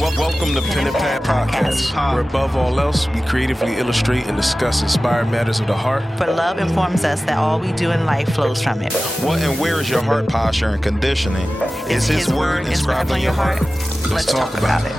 Welcome to Pen and Pad Podcast, where above all else, we creatively illustrate and discuss inspired matters of the heart. For love informs us that all we do in life flows from it. What and where is your heart posture and conditioning? Is His, word inscribed on your heart? Let's, talk, about, it.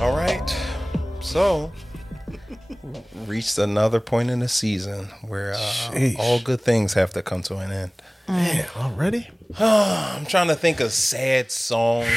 All right. So, reached another point in the season where uh, all good things have to come to an end. Man, already? I'm trying to think of sad songs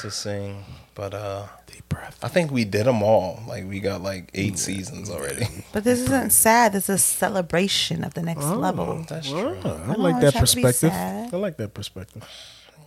to sing, but uh, Deep breath. I think we did them all. Like we got like eight seasons already. But this isn't sad. This is a celebration of the next level. That's true. Oh, I don't like always that have to be perspective. sad. I like that perspective.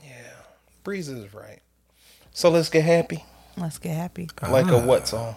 Yeah, Breeze is right. So let's get happy. Let's get happy. Like a what song?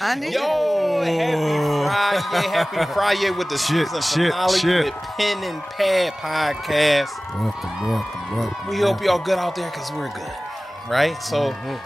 Pharrell song. I knew Yo, happy Friday, happy Friday with the Shit, season shit, finale shit. with Pen and Pad podcast. Welcome, welcome, welcome. We hope y'all good out there because we're good, right? So Mm-hmm.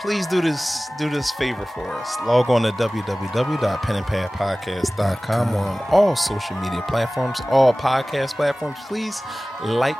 please do this do this favor for us. Log on to www.penandpadpodcast.com. We're on all social media platforms, all podcast platforms. Please like,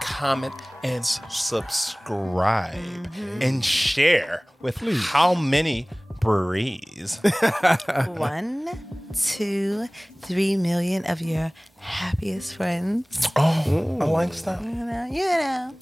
comment, and subscribe Mm-hmm. and share with how many breeze. one, two, three million of your happiest friends. oh, I like stuff. You know, you know.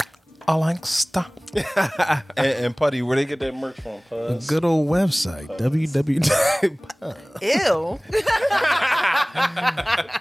I like stuff. and, and Putty, where they get that merch from? Puzz? Good old website, www. Ew.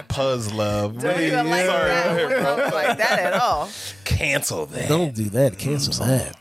Puzz love. Don't even like that. Don't like that at all. Cancel that. Don't do that. Cancel that.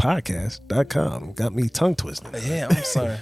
www.penandpadpodcast.com. Got me tongue twisted. Yeah, I'm sorry.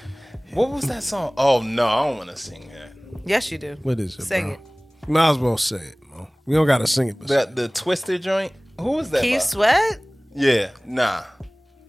what was that song? Oh no, I don't want to sing that. Yes, you do. What is it, Sing bro? it. Might as well say it, Mo. We don't got to sing it. But The the twisted joint. Who was that? Keith by? Sweat? Yeah, nah.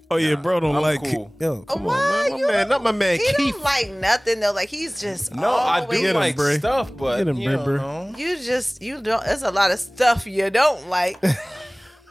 oh, yeah, bro don't I'm like cool. Yo, come Why? on. Man. You My man, not my man He Keith. don't like nothing though. Like he's just No, I do way- Get him, like Bray. stuff, but Get him, you Bray, don't Bray. know. You just you don't. There's a lot of stuff you don't like,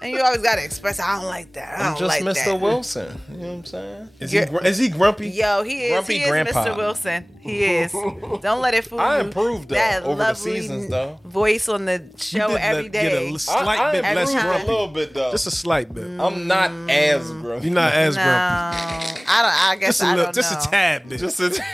and you always gotta express. I don't like that. I don't I'm just like Mr. that. Wilson. You know what I'm saying? Is You're- he gr- is he grumpy? Yo, he is. Grumpy he is grandpa. Mr. Wilson. He is. Don't let it fool I you. I improved, though, that over the seasons, though. voice on the show did every let- get a day. l- slight bit every less time. a little bit though. Just a slight bit. I'm not as mm. grumpy. You're not as no, grumpy. I don't. I guess Just a I little, don't just know. a tad bit. Just a,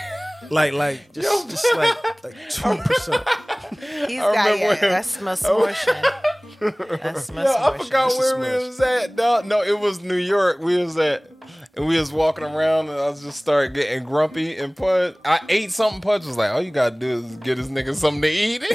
like, like, just, just like, like two percent. He's I got remember yeah, when- that's musmushing. That's Yo, I forgot Just where we was at. No, no, it was New York. We was at, and we was walking around, and I just started getting grumpy. And Pudge, I ate something. Pudge was like, "All you gotta do is get this nigga something to eat."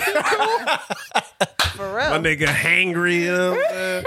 For real. My nigga hangry. You know what I'm saying?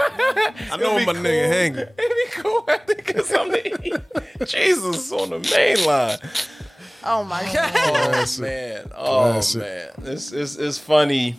I know my be nigga hangry. It'd be cool after get something to eat. Jesus on the main line. oh my god. Oh Classic. man. Oh Classic. man. It's it's it's funny.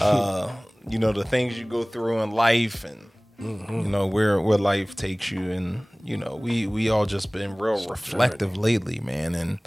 Uh, you know the things you go through in life, and you know where where life takes you, and you know we we all just been real reflective lately, man, and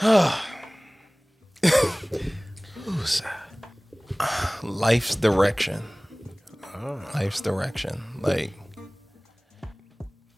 life's direction. Life's direction. Like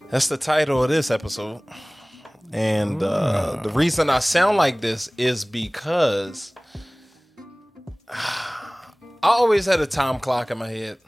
that's the title of this episode. And uh, the reason I sound like this is because I always had a time clock in my head.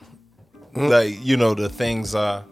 Hmm? Like, you know, the things I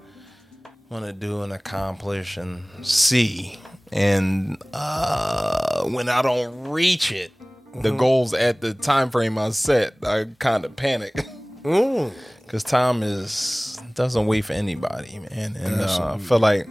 want to do and accomplish and see. And uh, when I don't reach it, the hmm. goals at the time frame I set, I kind of panic. Hmm. Because time is doesn't wait for anybody, man. And uh, I feel like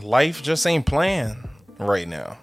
life just ain't playing right now.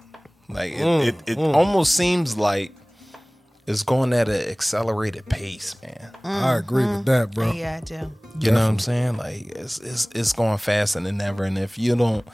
Like it, it, it almost seems like it's going at an accelerated pace, man. I agree with that, bro. Mm-hmm. Yeah, I do. You know what I'm saying? Like it's it's it's going faster than ever. And if you don't,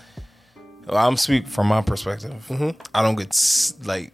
well, I'm speaking from my perspective. Mm-hmm. I don't get like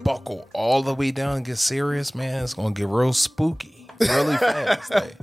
buckle all the way down and get serious, man. It's gonna get real spooky really fast. Like,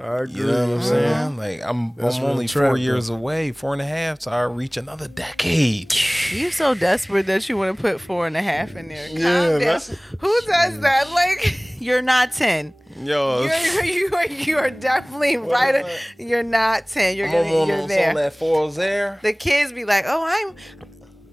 I agree. you know what I'm saying? Uh-huh. Like I'm That's I'm only trap, four bro. years away, four and a half, so I reach another decade. You so desperate that you want to put four and a half in there. Calm Yeah, down. that's- Who does mm. that? Like you're not ten. Yo, You're you are you are definitely right. You're not ten. You're I'm gonna almost you're on there. that falls oh there. The kids be like, oh, I'm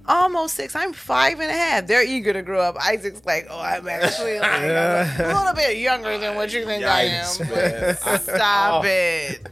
almost six. I'm five and a half. They're eager to grow up. Isaac's like, oh, I'm actually like a little bit younger than what you think I am. Yikes. I- Stop oh. it.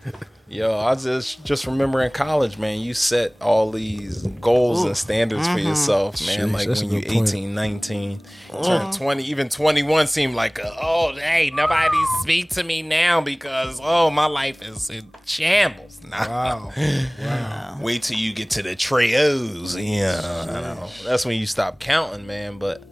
Yo, I just just remember in college, man, you set all these goals and standards for yourself, man. Jeez, like when you good point. 18, 19, turn 20, even 21 seemed like, a, oh, hey, nobody speak to me now because, oh, my life is in shambles. Nah. Wow. Wow. Wait till you get to the trios. Yeah, I know. That's when you stop counting, man. But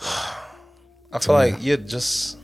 I feel like you're just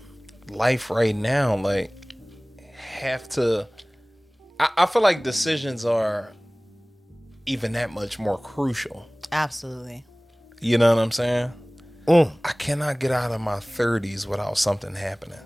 life right now. Like have to. I, I feel like decisions are even that much more crucial. Absolutely. You know what I'm saying? Mm. I cannot get out of my 30s without something happening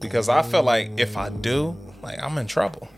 because I feel like if I do, like I'm in trouble.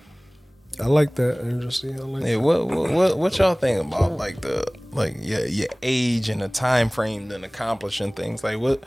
I like that, interesting. I like Hey, what, what what what y'all think about like the like your your age and the time frame and accomplishing things? Like what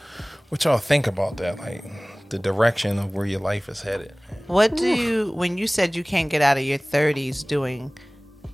what y'all think about that? Like the direction of where your life is headed. What do you, when you said you can't get out of your 30s doing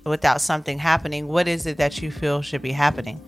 without something happening, what is it that you feel should be happening?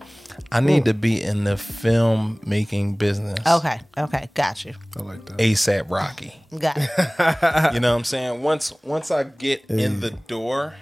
I need to be in the film making business. Okay. Okay. Got you. I like that. ASAP Rocky. Got it. You know what I'm saying? Once once I get in the door,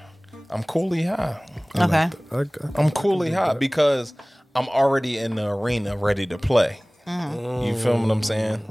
I'm coolly high. Okay. I, I, I'm coolly high because I'm already in the arena ready to play. Mm-hmm. You feel what I'm saying?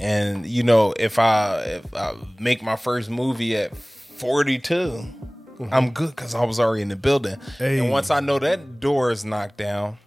And you know, if I if I make my first movie at 42, mm-hmm. I'm good because I was already in the building. Hey. And once I know that door is knocked down,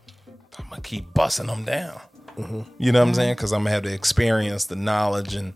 I'm gonna keep busting them down. Mm-hmm. You know what I'm mm-hmm. saying? Because I'm gonna have the experience, the knowledge, and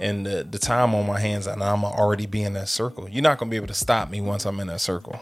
and the, the time on my hands, and I'm already be in that circle. You're not gonna be able to stop me once I'm in that circle.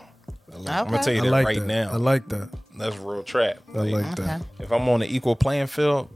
I'm gonna tell you I that like right that. now. I like that. That's real trap. I like that. If I'm on an equal playing field,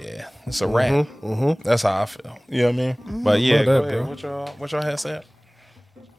yeah, it's a wrap. That's how I feel. You know what I mean? But yeah, go that, ahead. bro. What y'all what y'all had said?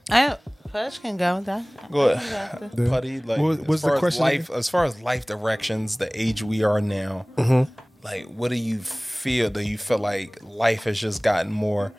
I Pudge can go with that. Go ahead. Yeah. Putty, like What- what's the question life as far as life directions, the age we are now, Mm-hmm. like what do you feel? Do you feel like life has just gotten more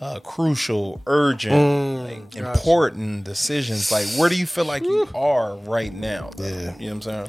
uh, crucial, urgent, Mm, like, important decisions? Like where do you feel like you are right now? though? Yeah. You know what I'm saying?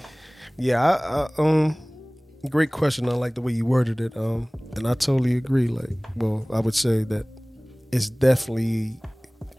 Yeah, I, I, um, great question. I like the way you worded it. Um, and I totally agree. Like, well, I would say that it's definitely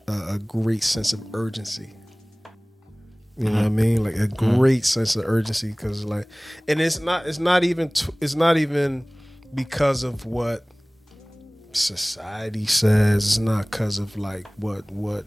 a, a great sense of urgency. You know what I mean? Like a great sense of urgency because, like, and it's not. It's not even. T- it's not even because of what society says. It's not because of like what what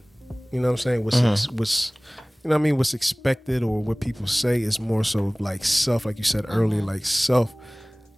you know what I'm saying. What's ex- what's you know what I mean? What's expected or what people say is more so like self, like you said earlier, mm-hmm. like self,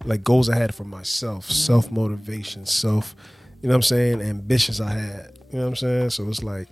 like goals I had for myself, mm-hmm. self motivation, self. You know what I'm saying? Ambitions I had. You know what I'm saying? So it's like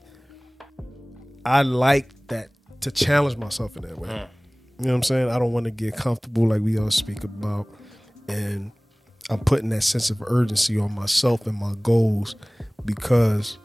I like that to challenge myself in that way. Mm. You know what I'm saying? I don't want to get comfortable like we all speak about, and I'm putting that sense of urgency on myself and my goals because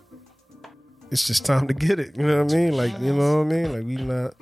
it's just time to get it. You know what I mean? Like you know what I mean? Like we not,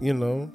you know,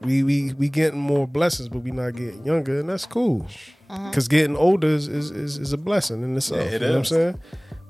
we we we getting more blessings, but we not getting younger, and that's cool. Mm-hmm. Because getting older is, is is is a blessing in itself. Yeah, it you know what I'm saying?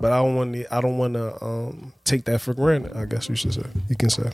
But I don't want to. I don't want to um, take that for granted. I guess you should say. You can say.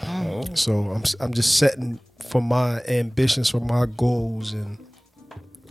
Mm-hmm. Oh. So I'm I'm just setting for my ambitions, for my goals, and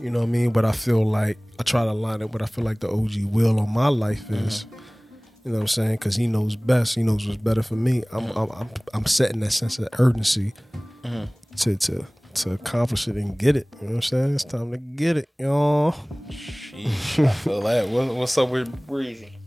you know what I mean. But I feel like I try to line up what I feel like the OG will on my life is. Mm-hmm. You know what I'm saying? Because he knows best. He knows what's better for me. I'm I'm, I'm I'm setting that sense of urgency to to to accomplish it and get it. You know what I'm saying? It's time to get it, y'all. Sheesh, I feel that. What, what's up with Breezy?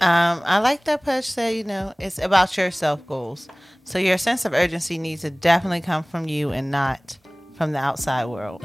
Um, I like that Pudge said, you know, it's about your self goals. So your sense of urgency needs to definitely come from you and not from the outside world.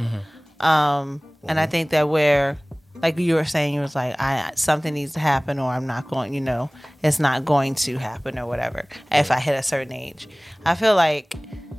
Um, and I think that where, like you were saying, you was like, I something needs to happen, or I'm not going, you know, it's not going to happen, or whatever. If I hit a certain age, I feel like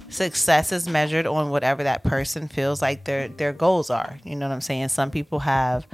success is measured on whatever that person feels like their their goals are. You know what I'm saying? Some people have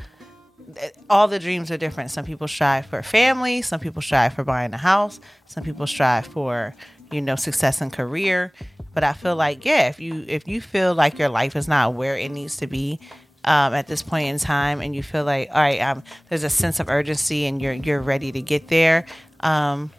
all the dreams are different. Some people strive for family, some people strive for buying a house, some people strive for, you know, success in career. But I feel like, yeah, if you if you feel like your life is not where it needs to be um, at this point in time, and you feel like, all right, um, there's a sense of urgency, and you're you're ready to get there. Um,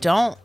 don't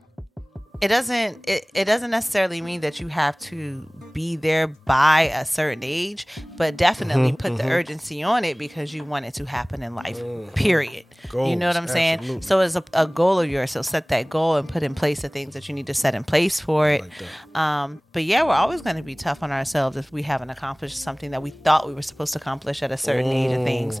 it doesn't it, it doesn't necessarily mean that you have to be there by a certain age but definitely Mm-hmm, put the urgency on it because you want it to happen in life period. You know what i'm saying? so it's a, a goal of yours. So set that goal and put in place the things that you need to set in place for it. Like um, but yeah we're always going to be tough on ourselves if we haven't accomplished something that we thought we were supposed to accomplish at a certain age of things.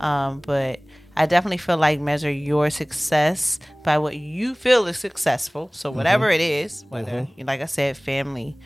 Um, but I definitely feel like measure your success by what you feel is successful. So whatever it is, whether like I said, family,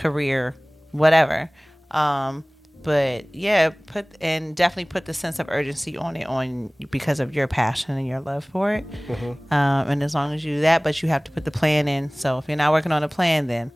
career, whatever. Um, but yeah, put and definitely put the sense of urgency on it on because of your passion and your love for it. Um, and as long as you do that, but you have to put the plan in. So if you're not working on a plan, then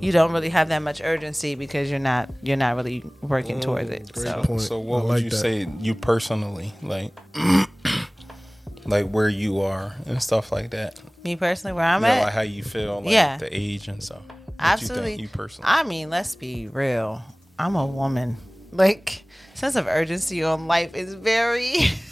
you don't really have that much urgency because you're not you're not really working towards it. So point. So what I would like you that. say you personally like like where you are and stuff like that? me personally, where I'm Yeah, at, like how you feel, like Yeah. the age and stuff. Absolutely. You, you personally. I mean, let's be real. I'm a woman. Like, sense of urgency on life is very,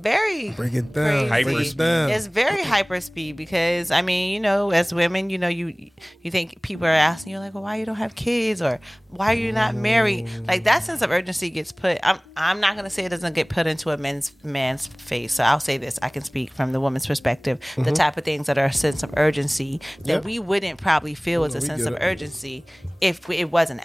very Break it down. it down. It's very hyper speed because I mean, you know, as women, you know, you you think people are asking you like, well, why you don't have kids or why are you not married? Like that sense of urgency gets put. I'm I'm not gonna say it doesn't get put into a man's man's face. So I'll say this: I can speak from the woman's perspective. The type of things that are a sense of urgency that Mm-hmm. Yep. we wouldn't probably feel as a sense of urgency if we- it wasn't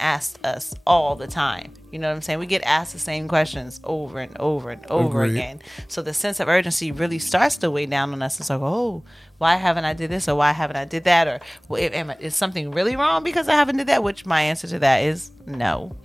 asked us all the time. You know what I'm saying? We get asked the same questions over and over and over Agreed. again. So the sense of urgency really starts to weigh down on us. It's like, oh, why haven't I did this or why haven't I did that or well, am I- is something really wrong because I haven't did that? Which my answer to that is no.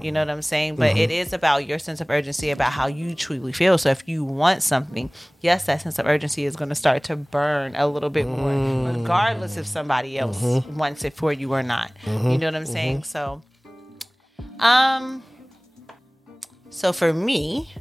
You know what I'm saying? But mm-hmm. it is about your sense of urgency, about how you truly feel. So if you want something, yes, that sense of urgency is going to start to burn a little bit more, mm-hmm. regardless if somebody else mm-hmm. wants it for you or not. You know what I'm saying? So, um, so for me,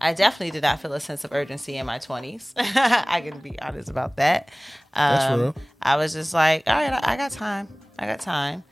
I definitely did not feel a sense of urgency in my 20s. I can be honest about that. Um, That's real. I was just like, all right, I I got time. I got time.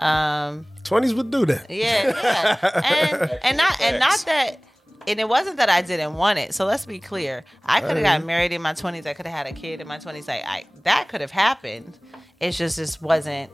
Um, Twenties would do that. yeah, yeah. and and not and not that and it wasn't that I didn't want it. So let's be clear. I could have gotten married in my twenties. I could have had a kid in my twenties. Like I that could have happened. It's just this wasn't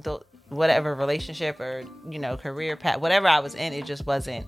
the whatever relationship or you know career path whatever I was in. It just wasn't.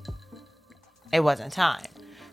It wasn't time.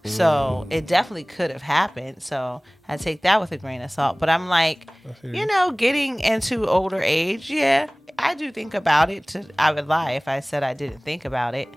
So it definitely could have happened. So I take that with a grain of salt. But I'm like, you know, getting into older age, yeah, I do think about it. To I would lie if I said I didn't think about it.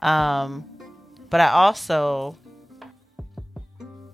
Um, but I also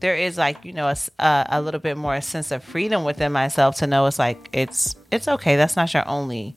there is like you know a little bit more sense of freedom within myself to know it's like it's it's okay. That's not your only.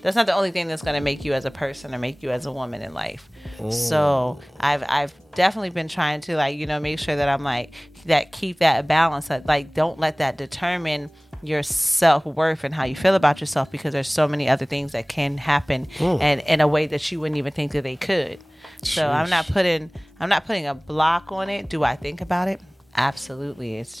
That's not the only thing that's going to make you as a person or make you as a woman in life. So I've I've definitely been trying to like you know make sure that I'm like that keep that balance. That like don't let that determine your self worth and how you feel about yourself because there's so many other things that can happen and in a way that you wouldn't even think that they could. So I'm not putting I'm not putting a block on it. Do I think about it? Absolutely. It's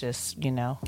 just you know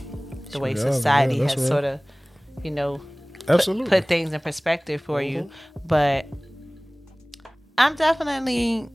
the way society yeah, has right. sort of you know Absolutely. put things in perspective for you. But I'm definitely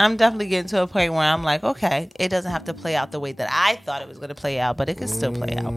I'm definitely getting to a point where I'm like, okay, it doesn't have to play out the way that I thought it was going to play out, but it can still play out.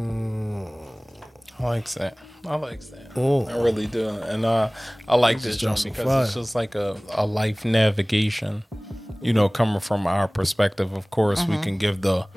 I like that. I like that. Oh. I really do. And uh, I like this just joint because fire. it's just like a, a life navigation. You know, coming from our perspective, of course, Mm-hmm. we can give the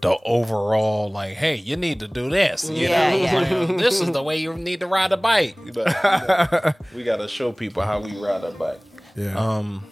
the overall like, hey, you need to do this. You Yeah, know, yeah. Like, this is the way you need to ride a bike. But, you we got to show people how we ride a bike. Yeah. Um,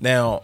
Now,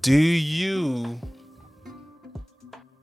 do you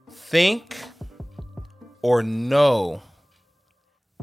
think or know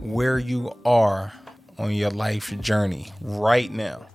where you are on your life journey right now?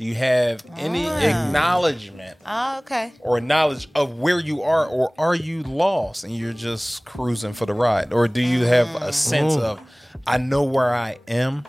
Do you have any ah. acknowledgement Oh, okay. or knowledge of where you are, or are you lost and you're just cruising for the ride? Or do you have a mm. sense mm. of, I know where I am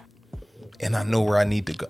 and I know where I need to go?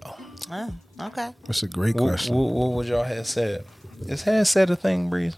Oh, okay. That's a great What, question. what, what would y'all have said? Is has said a thing, Breeze?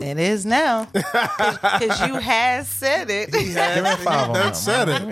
It is now. Because you had said it. Give me a five on That that. said it. Give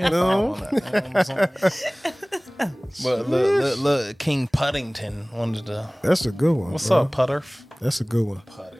me a No. five on that. but look, look, look, King Puddington wanted to. That's a good one. What's bro. up, Putter? That's a good one. Putter.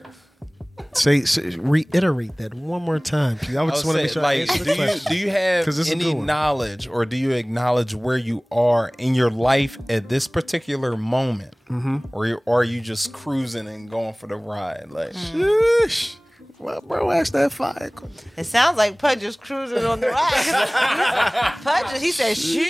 Say, say reiterate that one more time, please. I would I just want to say, make sure. I like, answer do you question. do you have 'Cause it's a any good knowledge, or do you acknowledge where you are in your life at this particular moment, mm-hmm. or or are you just cruising and going for the ride? Like, Sheesh. Well, bro, ask that fire. It sounds like Pudge is cruising on the rocks. Pudge, he said, shoot.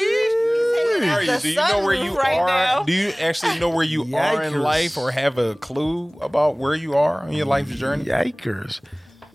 where are you? Do you know where you right are? Now. Do you actually know where you are in life, or have a clue about where you are on your life's journey? Yikers.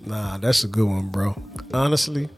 Nah, that's a good one, bro. Honestly,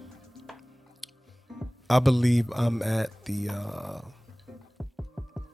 I believe I'm at the uh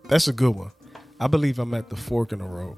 That's a good one. I believe I'm at the fork in the road.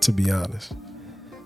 To be honest.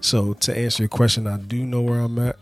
So to answer your question, I do know where I'm at.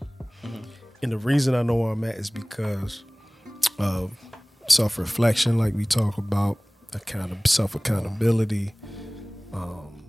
Mm-hmm. And the reason I know where I'm at is because of self reflection, like we talk about, account of self accountability, um,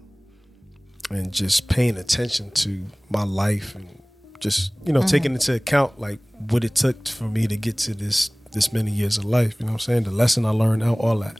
and just paying attention to my life and just you know taking mm-hmm. into account like what it took for me to get to this this many years of life you know what i'm saying? The lesson i learned out all that.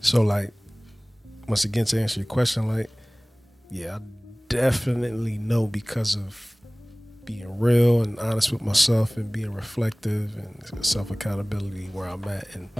So like once again to answer your question like yeah i definitely know because of being real and honest with myself and being reflective and self accountability where i'm at and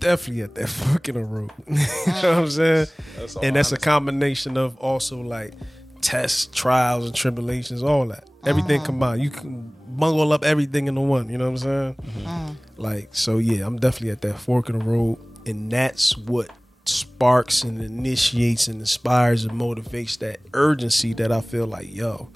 definitely at that fucking road you know what i'm saying That's and that's a combination of also like tests, trials, and tribulations, all that. Everything Uh-huh. combined. You can bungle up everything into one. You know what I'm saying? Mm-hmm. Like so, yeah. I'm definitely at that fork in the road, and that's what sparks and initiates and inspires and motivates that urgency that I feel like, yo,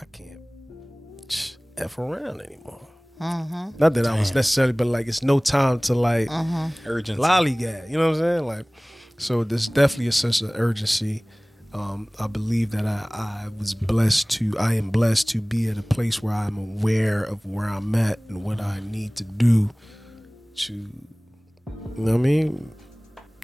I can't f around anymore. Mm-hmm. Not that I was necessarily, but like it's no time to like Urgency. lollygag. You know what I'm saying? Like, so there's definitely a sense of urgency. Um, I believe that I, I was blessed to, I am blessed to be at a place where I'm aware of where I'm at and what I need to do to, you know what I mean,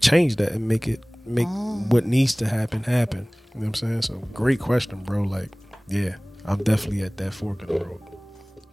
change that and make it, make what needs to happen happen. You know what I'm saying? So great question, bro. Like, yeah, I'm definitely at that fork in the road.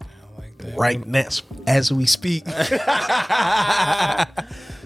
I like. Right now, as we speak.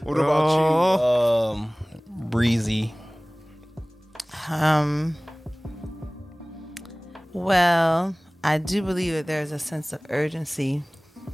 What about you, um, Breezy? Um. Well, I do believe that there's a sense of urgency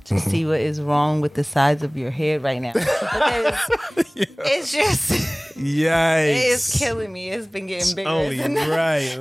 to see what is wrong with the sides of your head right now. Because it's just Yikes. it is killing me. It's been getting bigger. Only right.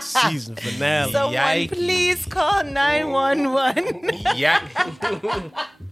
Season finale. Someone Yikes. please call nine one one. Yak.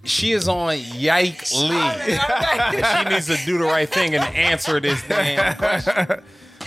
she is on Yike Lee. she needs to do the right thing and answer this damn question.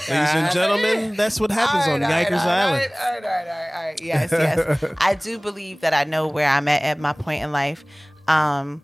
Ladies and gentlemen, that's what happens on Yikers Island. All right, all right, all right, all right. Yes, yes. I do believe that I know where I'm at at my point in life, um,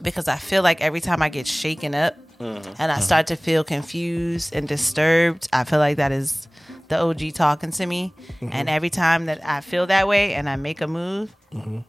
because I feel like every time I get shaken up mm-hmm. and I uh-huh. start to feel confused and disturbed, I feel like that is the OG talking to me. Mm-hmm. And every time that I feel that way and I make a move, mm-hmm.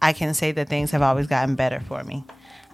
I can say that things have always gotten better for me.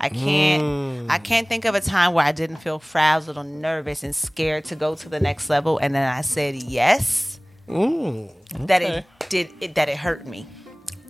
I can't I mm. can't think of a time where I didn't feel frazzled or nervous and scared to go to the next level and then I said yes. Mm. That it did it, that it hurt me.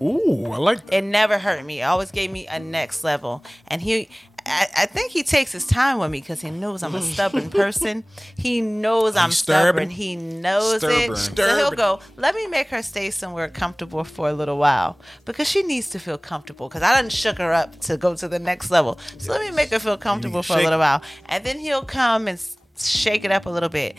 Ooh, I like that. It never hurt me. It always gave me a next level. And he I, I think he takes his time with me because he knows I'm a stubborn person. He knows I'm stubborn? stubborn. He knows Stubborn. it. So he'll go, let me make her stay somewhere comfortable for a little while because she needs to feel comfortable because I done shook her up to go to the next level. So let me make her feel comfortable for a little while. And then he'll come and shake it up a little bit.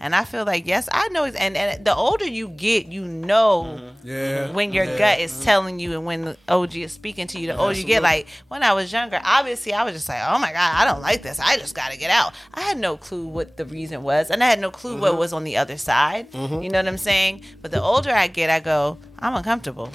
And I feel like, yes, I know. And, and the older you get, you know mm-hmm. Yeah. when your gut is mm-hmm. telling you and when the OG is speaking to you, the older you get. Like when I was younger, obviously I was just like, oh my God, I don't like this. I just got to get out. I had no clue what the reason was. And I had no clue what mm-hmm. was on the other side. You know what I'm saying? But the older I get, I go, I'm uncomfortable.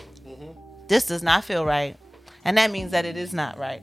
This does not feel right. And that means that it is not right.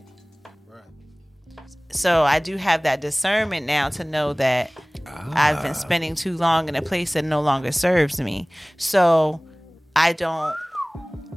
So I do have that discernment now to know that I've been ah. spending too long in a place that no longer serves me. So I don't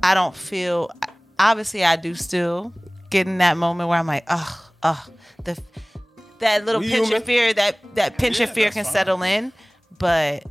I don't feel obviously I do still get in that moment where I'm like, oh, oh, the that little We pinch human. of fear that that pinch of fear can settle in, but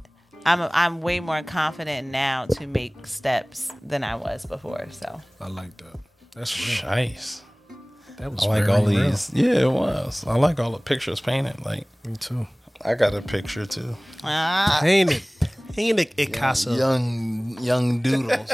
I'm I'm way more confident now to make steps than I was before. So I like that. That's. Nice. That was I like very all real. these. Yeah, it was. I like all the pictures painted. Like Me too. I got a picture too. ah, Painted. He in the Icasa. young young doodles.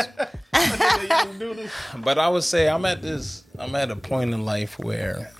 but I would say I'm at this. I'm at a point in life where,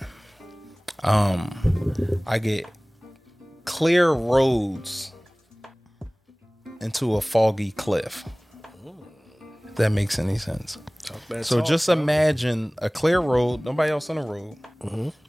um, I get clear roads into a foggy cliff. If that makes any sense. So just imagine a clear road, nobody else on the road.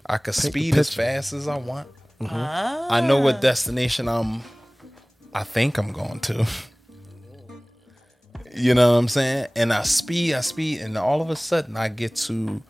I could speed as fast as I want. I know what destination I'm. I think I'm going to. You know what I'm saying? And I speed, I speed, and all of a sudden I get to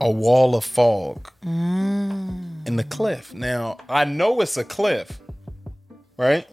a wall of fog in the cliff. Now I know it's a cliff, right?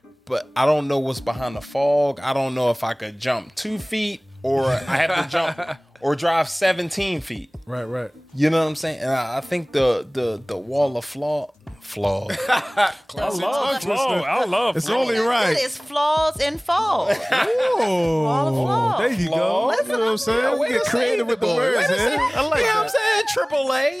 But I don't know what's behind the fog. I don't know if I could jump two feet or I have to jump or drive 17 feet. Right, right. You know what I'm saying? And I, I think the the the wall of flaw flaw. I love Flaw. I love It's only right. It's flaws and fall. Wall of Oh, there you go. Flaws. You know what I'm saying? We get creative with the words, man. I like you know what I'm saying? Triple A,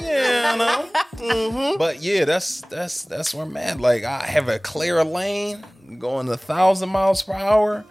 yeah, you know. Mm-hmm. But yeah, that's that's that's where I'm at. Like I have a clear lane going a thousand miles per hour,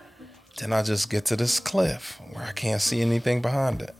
then I just get to this cliff where I can't see anything behind it.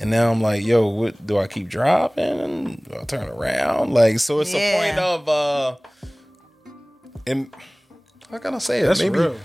And now I'm like, yo, what do I keep driving? Do I turn around? Like, so it's a point of uh and how can I say it? That's Maybe real.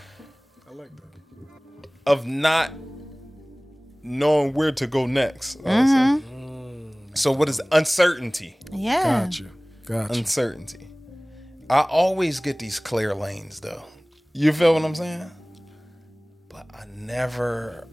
I like that. of not knowing where to go next. I would say. So what is uncertainty? Yeah. Got you. Got you. Uncertainty. I always get these clear lanes though. You feel what I'm saying? I never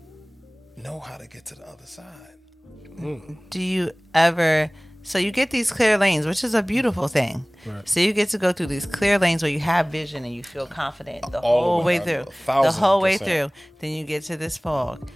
know how to get to the other side. do you ever so you get these clear lanes which is a beautiful thing. Right. so you get to go through these clear lanes where you have vision and you feel confident the All whole way, through the whole way through. Then you get to this fog.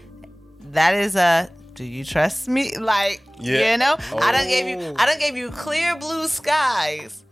That is a do you trust me? Like Yeah. you know? I don't gave you Oh. i don't gave you clear blue skies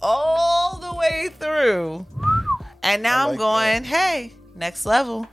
all the way through. And now i'm like going hey next level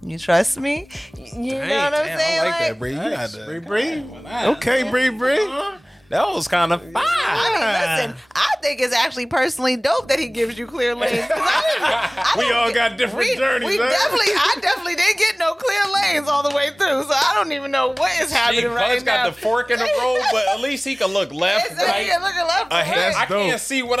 you trust me you know what i'm Damn, saying I like that, Bree. You had Nice. to- Bree, Bree. Okay, Bree, Bree. Uh-huh. That was kind of fine. I mean, listen, I think it's actually personally dope that he gives you clear lanes. I didn't- I We don't all get- got different we, journeys, We huh? definitely, I definitely didn't get no clear lanes all the way through, so I don't even know what is He happening right Buzz got now. the fork in the road, but at least he can look left, It's like, right, yeah, look left, ahead. right. I can't see what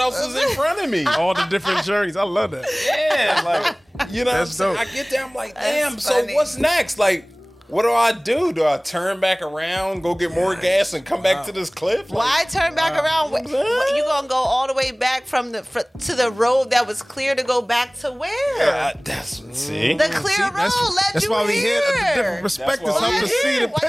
else is in front of me. All the different journeys. I love that. Yeah, like you know, what I'm That's saying? I get there, I'm like, That's damn. So funny. what's next? Like, what do I do? Do I turn back around, go get more gas, and come back to this cliff? Like, Why turn back around? What, what, you gonna go all the way back from the fr- to the road that was clear to go back to where? Uh, that's see. The clear See, road that's, led that's you why we here. hit a different perspectives. why Help we us here. see the Why you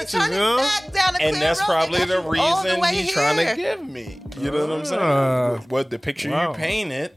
pictures, you know? back down the and clear that's probably that the got you all the reason way he's trying to give me. You know what I'm saying? Ah. what the picture Wow. you painted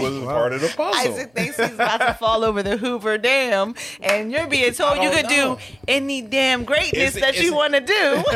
was part of the puzzle. Isaac thinks he's about to fall over the Hoover Dam, and you're being told you could know. do any damn greatness Is it- that is you want to do.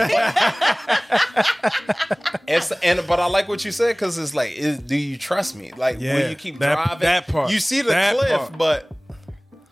It's and but I like what you said because it's like, is, do you trust me? Like, Yeah, when you keep that- driving, that part. you see the cliff, part. but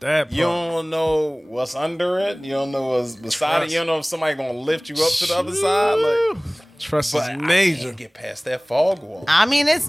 That you don't know what's under it. You don't know what's beside it. You don't know if somebody gonna lift you up to the other side. Like, Trust but is I major. can't get past that fog wall. I mean, it's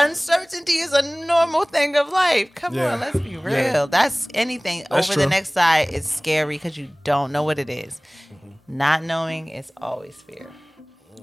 uncertainty is a normal thing of life. Come Yeah. on, let's be real. Yeah. That's anything That's over the next side is scary because you don't know what it is. Mm-hmm. Not knowing is always fear.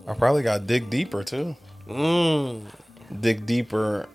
I probably got to dig deeper too. Mm. Dig deeper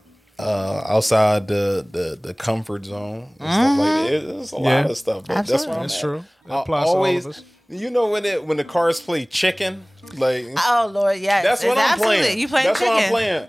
uh, outside the, the the comfort zone. And stuff like that. Mm-hmm. It- It's a Yeah. lot of stuff. But that's Absolutely. what I'm That's at. true. That I applies to all of always, us. you know when it when the cars play chicken, like Oh Lord, yeah, that's what it's I'm absolutely. playing. You playing that's chicken? what I'm playing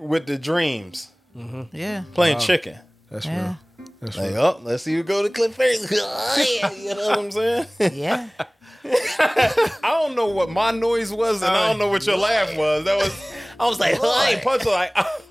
with the dreams. Mm-hmm. Yeah, Playing chicken. That's yeah, real. That's Like, real. oh, let's see who go to cliff first. you know what I'm saying? yeah. I don't know what my noise was, and I uh, don't know what your laugh was. That was. I was like, I ain't punching like,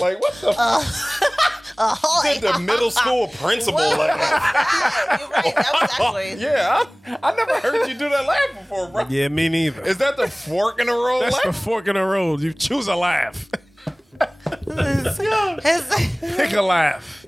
like what the? Uh, uh, oh, Did the middle school principal laugh? You're right. That was actually. Yeah, I, I never heard you do that laugh before, bro. Yeah, me neither. Is that the fork in the road That's the fork in the road. You choose a laugh. It's- Pick a laugh.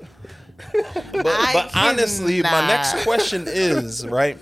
But, but honestly, my next question is right: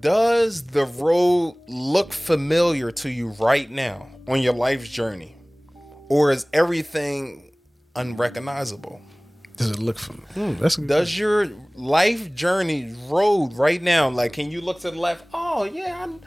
Does the road look familiar to you right now on your life's journey, or is everything unrecognizable? Does it look for? Hmm, that's good Does your life journey road right now, like, can you look to the left? Oh yeah, I'm,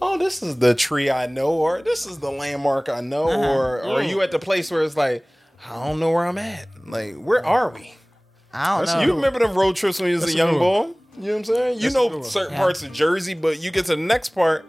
oh this is the tree I know, or this is the landmark I know, uh-huh. or, or are you at the place where it's like, I don't know where I'm at. Like, where are we? I don't That's know. You remember them road trips when you was That's a a young good boy? You know what I'm saying? You That's know certain Yeah. parts of Jersey, but you get to the next part,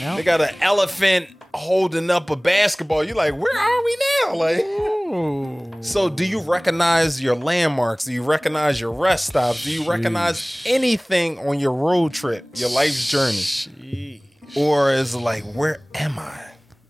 Nope. they got an elephant holding up a basketball. You're like, where are we now? Like, Oh, so do you recognize your landmarks? Do you recognize your rest stops? Do you recognize anything on your road trip, your life's journey? Or is it like, where am I?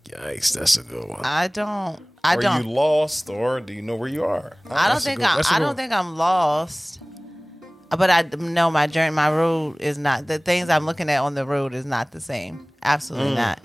yikes! That's a good one. I don't. I Are don't. you lost, or do you know where you are? I don't That's a think good- I, that's a I don't one. think I'm lost. But I know my journey, my road is not the things I'm looking at on the road is not the same. Absolutely Mm, not.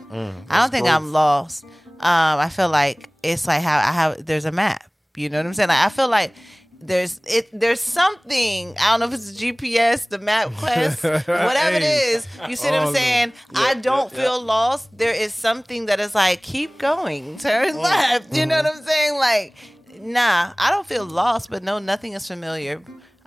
I don't think I'm lost. Um, I feel like it's like how I have there's a map. You know what I'm saying? Like I feel like there's it there's something I don't know if it's the GPS, the map quest, whatever it is. You see what I'm of saying? I don't feel lost. There is something that is like keep going, turn left. You know what I'm saying? Like nah, I don't feel lost, but no, nothing is familiar.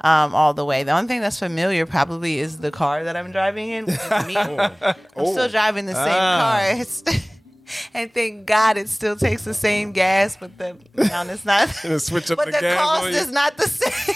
Um, all the way. The only thing that's familiar probably is the car that I'm driving in. Me. I'm still driving the same Ah. car. It's, and thank God it still takes the same gas, but the amount is not. Gonna switch up but the the gas cost is not the same.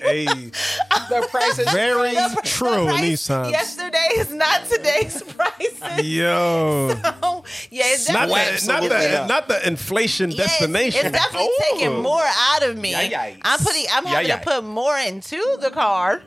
Hey, The price is very The true in price these times. Yesterday is not today's prices. Yo, So, yeah, it's not definitely the, not the not. not the inflation Yeah, destination. It's, definitely Oh. taking more out of me. Yikes. I'm putting. I'm having Yikes. to put more into the car,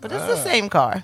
but it's the ah. same car.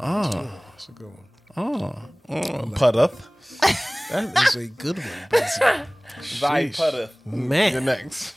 Oh, that's a good one. Oh, mm, putteth. That is a good one. Bezzy. Thy Sheesh. putteth. You're next.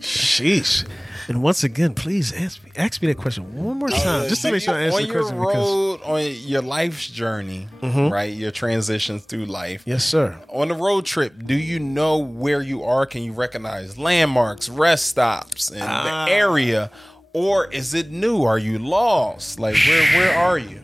sheesh. And once again, please ask me ask me that question one more time, just to Uh, make sure I answer the your question. Because, road, on your life's journey, right? Your transitions through life. yes, sir. On the road trip, do you know where you are? Can you recognize landmarks, rest stops, and Ah. the area, or is it new? Are you lost? Like where where are you?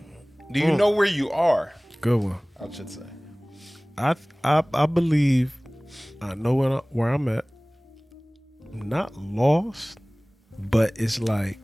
Do you know where you are? Good one. I should say. I I I believe I know where, I, where I'm at. I'm not lost, but it's like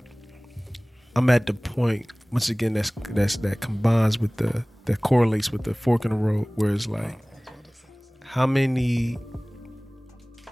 I'm at the point once again that's that's that combines with the that correlates with the fork in the road where it's like how many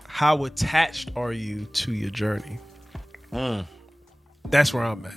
how attached are you to your journey? Mm. That's where I'm at.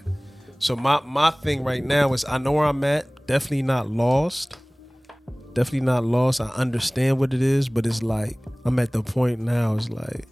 So my my thing right now is I know where I'm at. Definitely not lost definitely not lost. I understand what it is, but it's like I'm at the point now. It's like,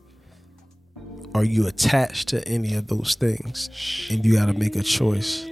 are you attached to any of those things? And you got to make a choice.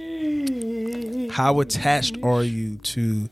How attached are you to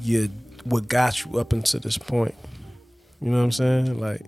your what got you up until this point? You know what I'm saying? Like,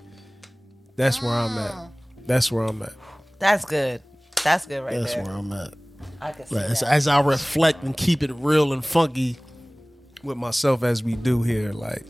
that's where I'm at. That's where I'm at. That's good. That's good right there. That's there. where I'm at. I can see Like, as, that. as I reflect and keep it real and funky, with myself as we do here. Like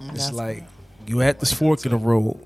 mm-hmm. it's That's like you at this fork in the road,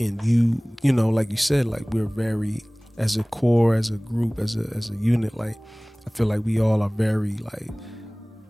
and you you know like you said like we're very as a core as a group as a as a unit like I feel like we all are very like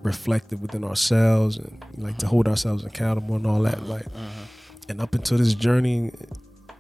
reflective within ourselves and like to mm-hmm. hold ourselves accountable and all that like mm-hmm. and up until this journey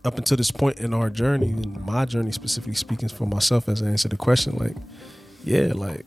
up until this point in our journey and my journey specifically speaking for myself as I answer the question like yeah like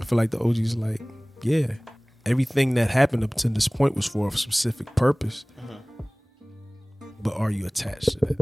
I feel like the OG's like yeah everything that happened up to this point was for a specific purpose. But are you attached to that?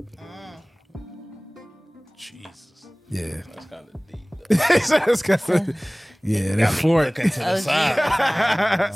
Jesus, Yeah. that's kind of deep. It's kinda- yeah, that floor. Oh,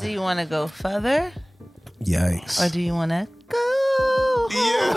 do you want to go further Yikes. or do you want to go? Yeah.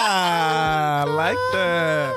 ah, I like that.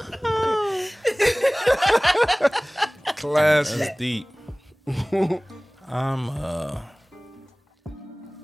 Classic. That's deep. I'm uh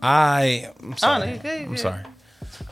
I I'm sorry. no, you're good, I'm good. sorry.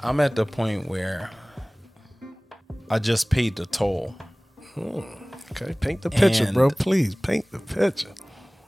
I'm at the point where I just paid the toll. Okay, paint the picture, And- bro. Please paint the picture.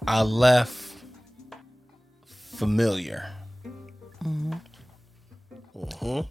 I left familiar. Mm-hmm.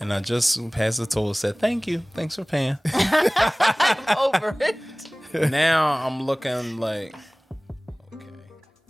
And I just passed the toll and said, Thank you. Thanks for paying. I'm over it. now I'm looking like okay.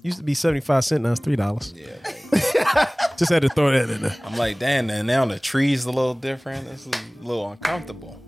Used to be 75 cents, now it's $3. Yeah. Just had to throw that in there. I'm like, damn, and now the tree's a little different. It's a little uncomfortable.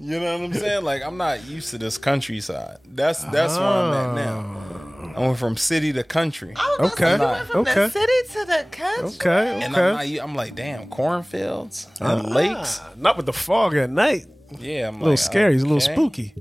You know what I'm saying? Like I'm not used to this countryside. That's that's where I'm at now. I went from city to country. I was Okay, gonna you went from okay. the city to the country. Okay, And I'm, okay. not, I'm like, damn, cornfields and lakes. Ah, not with the fog at night. Yeah, I'm A little like, scary. It's a little spooky.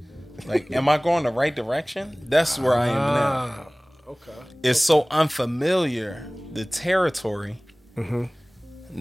Like, am I going the right direction? That's where I am now. Okay. It's so unfamiliar, the territory, Mm-hmm.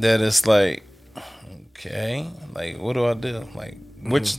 that it's like, okay, like, what do I do? Like, which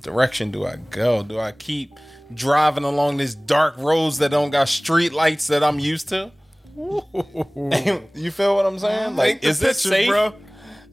direction do I go? Do I keep driving along these dark roads that don't got street lights that I'm used to? you feel what I'm saying? Like, is this safe? bro?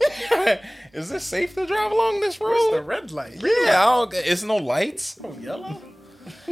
is this safe to drive along this road? The red light. Yeah, I don't, it's no lights. Yellow.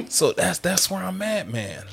So that's that's where I'm at, man.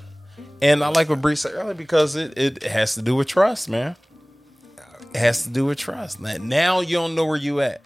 And I like what Bree said earlier because it, it has to do with trust, man. It has to do with trust. Now- Now you don't know where you at.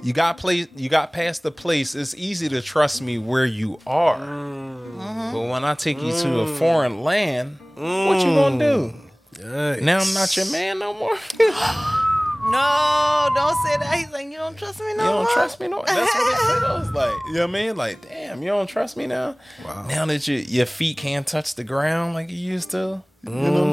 You got place you got past the place. It's easy to trust me where you are. Mm-hmm. But when I take you to a mm. foreign land, what you gonna do? Mm. Now I'm not your man no more. you No, don't say that. He's like, you don't trust me no You don't more. trust me no. That's what it feels like. You know what I mean? Like, damn, you don't trust me now. Wow. Now that your your feet can't touch the ground like you used to. You know what I'm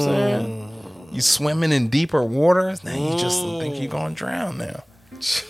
saying? Mm. You swimming in deeper waters. Now you just mm. think you're gonna drown now.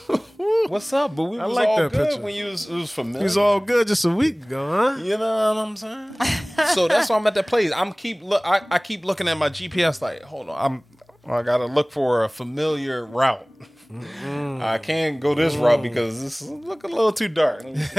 What's up? But we I was like all that good picture. when you was, it was familiar. It was all good just a week ago, huh? You know what I'm saying? so that's why I'm at that place. I'm keep look. I, I keep looking at my GPS. Like, hold on. I'm. I gotta look for a familiar route. I can't go this route mm. because this look a little too dark.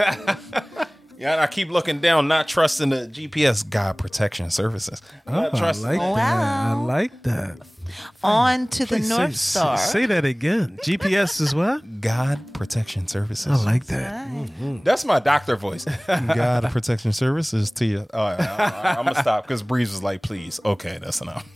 yeah, and I keep looking down, not trusting the GPS. God protection services. Not oh, I trusting. like that. I like that. On to the Please North say, Star. Say that again. GPS is what? God protection services. I like that. Mm-hmm. That's my doctor voice. God protection services to you. Oh, I, am gonna stop because Breeze was like, "Please, okay, that's enough."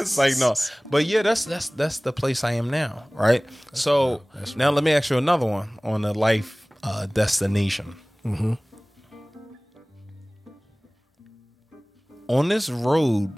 It's like no, but yeah, that's that's that's the place I am now, right? so now let me ask you another one on the life uh, destination. On this road,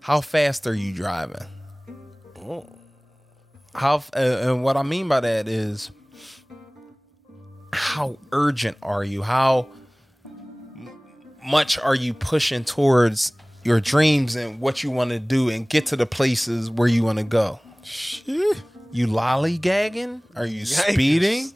how fast are you driving? How uh, and what I mean by that is how urgent are you? How much are you pushing towards your dreams and what you want to do and get to the places where you want to go? Shit. You lollygagging? Are you speeding?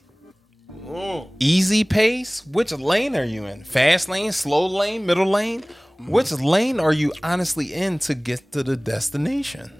Mm. Easy pace? Which lane are you in? Fast lane, slow lane, middle lane? Which lane are you honestly in to get to the destination?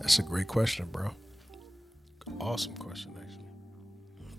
That's a great question, bro. Awesome question, actually.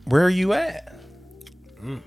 Where are you at? Mm.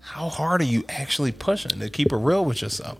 How hard are you actually pushing to keep it real with yourself?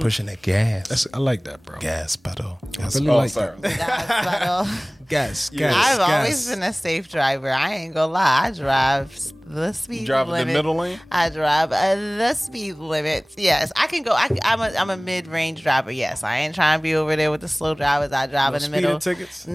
Pushing that gas. That's I like that, bro. gas pedal. Gas really oh, like sorry. That's subtle. Gas, Yeah. gas. I've gas. always been a safe driver. I ain't gonna lie. I drive the speed drive the limit. middle lane? I drive uh, the speed limit. Yes, I can go. I, am a I'm a mid range driver. Yes, I ain't trying to be over there with the slow drivers. I drive in the Speeding middle. tickets.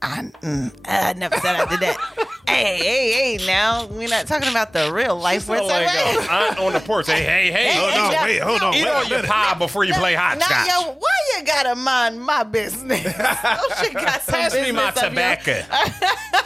I, mm, I never said I did that. hey, hey, hey! Now we're not talking about the real life. Sound We're like talking- a aunt on the porch. Hey, hey, hey! Hold on, hey, wait, hold on. Eat yo, all your pie before you play Now, hopscotch. yo, why you gotta mind my business? Oh, she got some Pass me my business of your-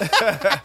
tobacco.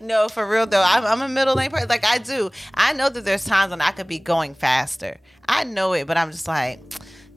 no, for real though. I'm, I'm a middle lane person. Like I do. I know that there's times when I could be going faster. I know it, but I'm just like,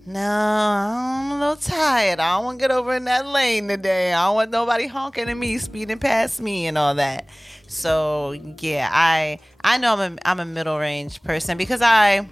no, I'm a little tired. I don't want to get over in that lane today. I don't want nobody honking at me, speeding past me, and all that. So yeah, I I know I'm a I'm a middle range person because I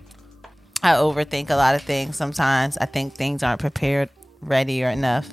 I overthink a lot of things sometimes. I think things aren't prepared, ready, or enough,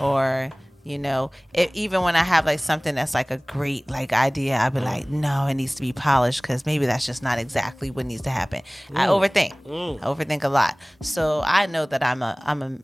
or you know, it, even when I have like something that's like a great like idea, I'd be like, no, it needs to be polished because maybe that's just not exactly what needs to happen. I overthink. I overthink a lot, so I know that I'm a I'm a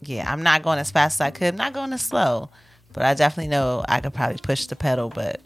yeah. I'm not going as fast as I could. I'm not going as slow, but I definitely know I could probably push the pedal, but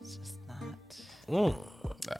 it's just not.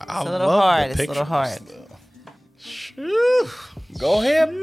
I It's a little hard. It's a little hard. though. Go ahead.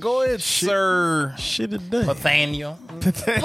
Go ahead, sir. Shit a day. Nathaniel. Nathaniel.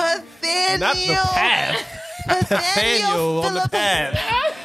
Not the path. Nathaniel on the Philip- path.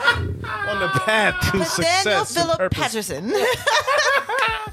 on the path to Nathaniel success. and Philip purpose. Patterson.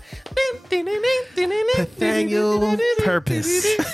Nathaniel Purpose.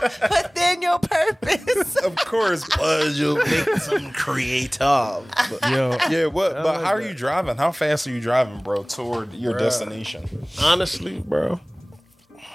But your purpose. of course, Buzz, you'll make some creative. Yo, yeah, what? But like how are that. you driving? How fast are you driving, bro, toward your destination? honestly, bro,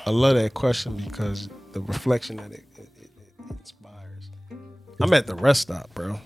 I love that question because the reflection that it, it, it, it inspires. I'm at the rest stop, bro.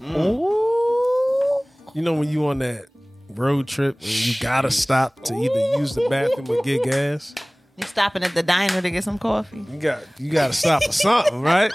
Mm. You know when you on that road trip and you gotta stop to either use the bathroom or get gas. You stopping at the diner to get some coffee? You got you gotta stop for something, right?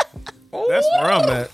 That's where I'm at.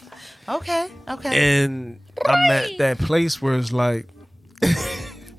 Okay, okay. And I'm at that place where it's like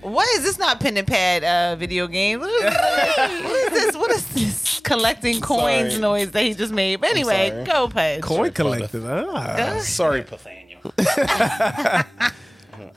what is this? Not pen and pad uh, video game. What is, what is this? What is this? Collecting coins sorry. noise that he just made. But anyway, sorry. go Pudge. coin collector. Ah. Sorry, Nathaniel.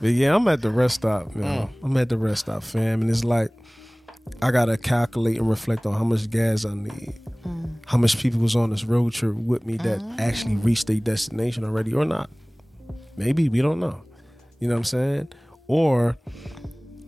But yeah, I'm at the rest stop, man. Mm. I'm at the rest stop, fam, and it's like I gotta calculate and reflect on how much gas I need, mm. how much people was on this road trip with me that ah. actually reached their destination already or not. Maybe we don't know. You know what I'm saying? Or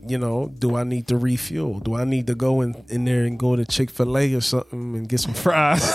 you know, do I need to refuel? Do I need to go in, in there and go to Chick Fil A or something and get some fries?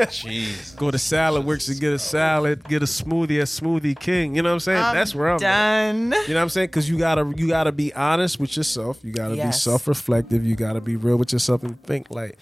Jeez. go to Salad Works and get a salad, get a smoothie at Smoothie King. You know what I'm saying? That's where I'm at. done. You know what I'm saying? Because you gotta you gotta be honest with yourself. You gotta be self reflective. You gotta be real with yourself and think like,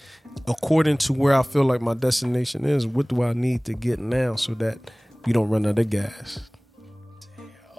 according to where I feel like my destination is, what do I need to get now so that we don't run out of gas?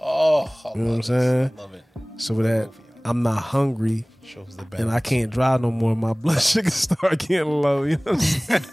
Oh, I You know what I'm saying? it. Love it. So that I'm not hungry Shows the and. I can't drive no more. My blood sugar start getting low. You know what I'm saying?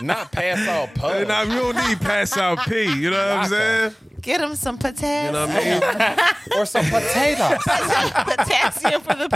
Not pass out pub. Now, you don't need pass out pee. You know what I'm saying? Get him some potassium. You know what I mean? or some potatoes. potassium for the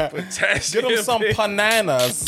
Pudge. Get them some bananas.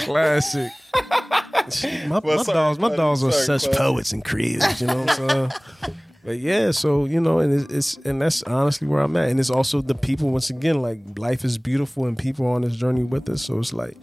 Classic. My, my sorry, dogs, my dogs are sorry, such poets and creators. You know what I'm saying? but yeah, so you know, and it's, it's and that's honestly where I'm at, and it's also the people. Once again, like life is beautiful, and people are on this journey with us. So it's like,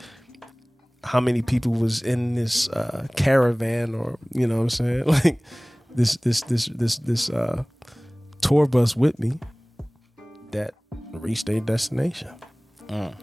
how many people was in this uh, caravan, or you know what I'm saying, like this this this this this uh, tour bus with me that reached their destination.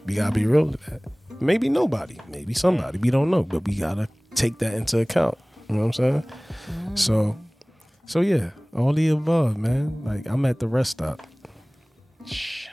We gotta be real with that. Maybe nobody, maybe somebody. We don't know, but we gotta take that into account. You know what I'm saying? Mm. So, so yeah, all the above, man. Like I'm at the rest stop. Jeez.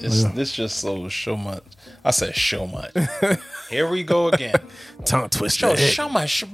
It's, This just so so much. I said so much. Here we go again. Tongue twister. Show so much.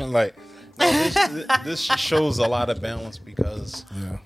Like no, this, this shows a lot of balance because Yeah.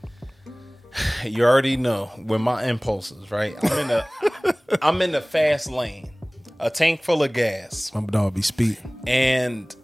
you already know with my impulses, right? I'm in the I'm in the fast lane, a tank full of gas, My dog be speeding. and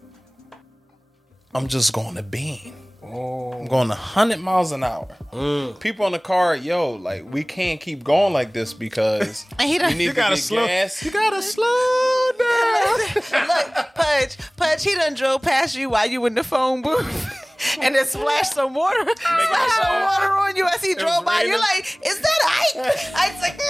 I'm just going to beam. I'm going 100 miles an hour. Mm. People in the car, yo, like we can't keep going like this because And he done- we need You to gotta get slow- gas. You gotta slow down. Look, Pudge, Pudge, he done drove past you while you in the phone booth. And then splashed some water, splashed some water on you as he drove by. You're like, "Is that Ike?" Ike's like, Bro,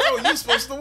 oh, you supposed to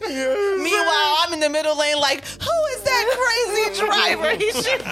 win. Meanwhile, I'm in the middle lane, like, "Who is that crazy driver?" He should.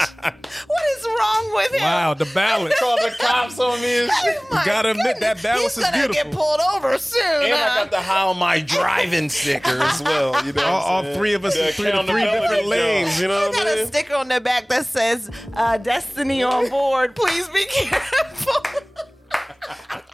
What is wrong with him? Wow, the balance. Call the cops on me and shit. Oh my gotta admit that goodness. balance He's is gonna beautiful. get pulled over soon. And I got the how am I driving sticker as well. You know, All, all three of us in three, the three different lanes. You know I what I got a sticker on the back that says uh, "Destiny on board." Please be careful.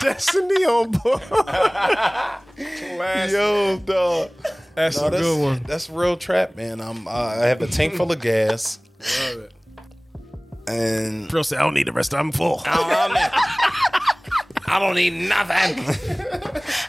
Destiny on board. Yo, dog. That's No, a that's, good one. That's real trap, man. I'm. Uh, I have a tank full of gas, Love it. and Bro said, I don't need the rest. I'm full. I don't, need, I don't need nothing.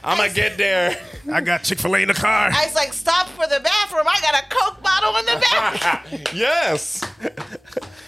I'm gonna get there. I got Chick Fil A in the car. I was like, "Stop for the bathroom." I got a Coke bottle in the back. Yes,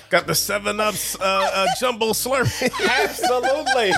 Got the Seven Up uh, uh, jumbo Slurpee. absolutely.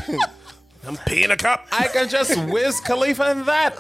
I'm peeing a cup. I can just whiz Khalifa in that.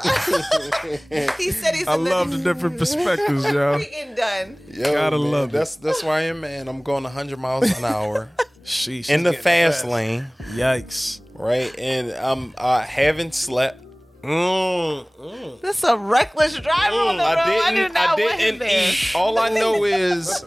he said he's I love the different perspectives, yo. freaking done. Yo, Gotta man, love it. That's that's where I am, man. I'm going 100 miles an hour Sheesh. in the it's getting fast lane, Yikes. right? And I'm uh, haven't slept. Mm, This is a reckless driver on the road. I, didn't, want him there. eat. All I know is,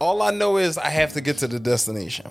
all I know is I have to get to the destination.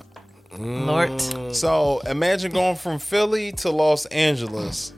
Lord, So imagine going from Philly to Los Angeles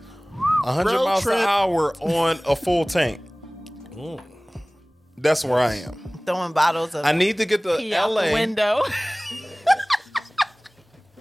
100 Road miles trip. an hour on a full tank. That's where I am. Throwing bottles of I need to get to pee out LA. the window.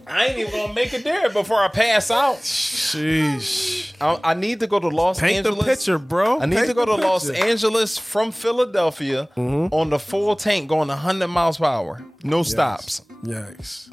I ain't even gonna make it there before I pass out. Sheesh. I, I need to go to Los Angeles. Paint the picture, bro. I need Paint to go the to Los picture. Mm-hmm. Angeles from Philadelphia on the full tank going 100 miles per hour. No stops. Yikes.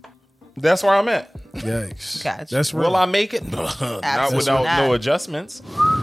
That's where I'm at. Yikes. Gotcha. That's real. Will I make it? not without not. no adjustments.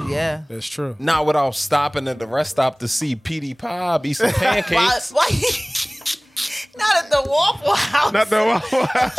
yeah. That's true. Not without stopping at the rest stop to see PD Pop eat some pancakes. why not at the Waffle House. Not the Waffle House.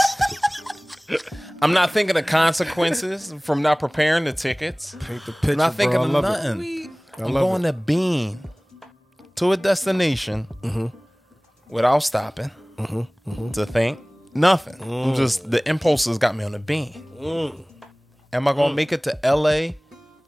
I'm not thinking of consequences from not preparing the tickets. Paint the picture, I'm not thinking bro. Of love nothing. We- I'm love going to Bean to a destination mm-hmm. without stopping mm-hmm. Mm-hmm. to think nothing. I'm mm. just the impulses got me on the Bean. Mm. Am I going to mm. make it to LA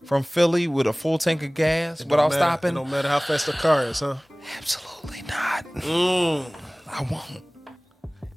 from Philly with a full tank of gas without No matter- stopping? No matter how fast the car is, huh? Absolutely not. I won't.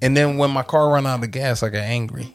And then when my car run out of gas, I get angry.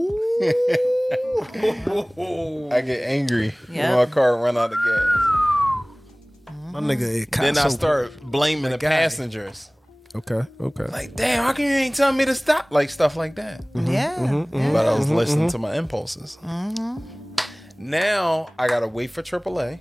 I get angry Yep. when my car run out of gas. My nigga, it Then I so- start blaming the guy. passengers. Okay, okay. Like, damn, how come you ain't telling me to stop? Like stuff like that. Mm-hmm. Mm-hmm, yeah. Mm-hmm. But I was mm-hmm, listening to my impulses. Now I gotta wait for AAA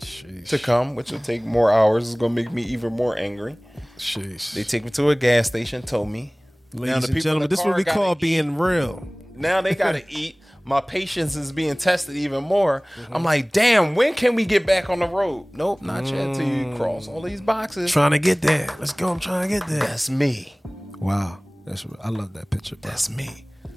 Sheesh. to come, which will take more hours. It's gonna make me even more angry. Sheesh. They take me to a gas station, told me. Ladies the and people in gentlemen, the this is what car we gotta call eat. being real. Now they gotta eat. My patience is being tested even more. Mm-hmm. I'm like, damn, when can we get back on the road? Nope, not yet till you cross all these boxes. Trying to get there. Let's go. I'm trying to get there. That's me. Wow. That's I love that picture. Bro. That's me.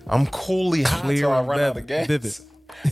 I'm coolly hot Clear till I and run out of vivid- gas.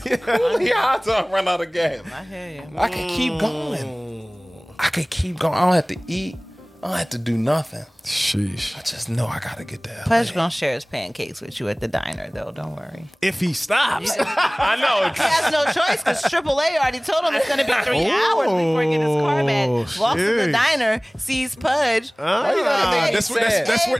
vivid. coolly hot till I run out of gas. I hear you. I can keep going. I can keep going. I don't have to eat. I don't have to do nothing. Sheesh. I just know I gotta get there. Pudge gonna share his pancakes with you at the diner, though. Don't worry. If he stops. I know. He has no choice because AAA already told him it's gonna be three hours before he gets his car back. Oh, Walks to the sheesh. diner, sees Pudge. Why you Ah, make that's, where, that's, that's, Hey, where,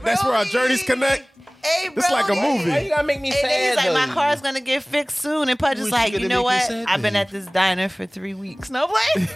that's where our journeys connect. Hey, bro. It's like a movie. Why you gotta make me And then sad? he's like, my though? car's gonna get fixed soon. And Pudge What is you like, gonna you know make me what? sad, I've been then? at this diner for three weeks. No way.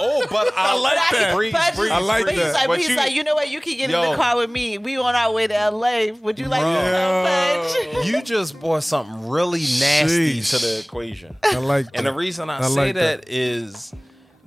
Oh, but I, like that. Breeze, Pudge is- breeze, I like but he's that. like, But but he's you- like, you know what? You can get in Yo. the car with me. We on our way to LA. Would you like to come, Pudge? You just brought something really nasty Sheesh. to the equation. I like that. And the reason I, I say like that that. is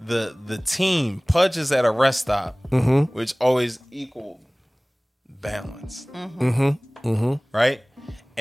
the the team Pudge is at a rest stop, Mm-hmm. which always equal balance, Mm-hmm. Mm-hmm. right?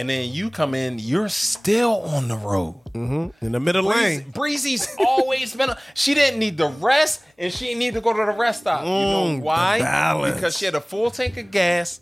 And then you come in, you're still on the road. In the middle Breezy, lane. Breezy's always been. She didn't need the rest, and she didn't need to go to the rest stop. you know Mm, why? Because she had a full tank of gas,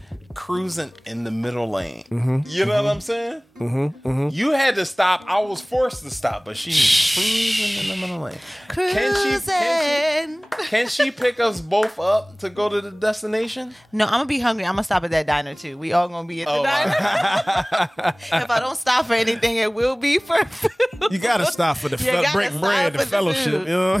cruising in the middle lane. Mm-hmm. You know what I'm saying? Mm-hmm. You had to stop. I was forced to stop, but she's was cruising in the middle lane. Can she, can Cruising. she? Can she pick us both up to go to the destination? No, I'm gonna be hungry. I'm gonna stop at that diner too. We all gonna be at the Oh, diner. if I don't stop for anything, it will be for food. You gotta stop for the You fel- gotta break stop bread for and the fellowship. food. You know?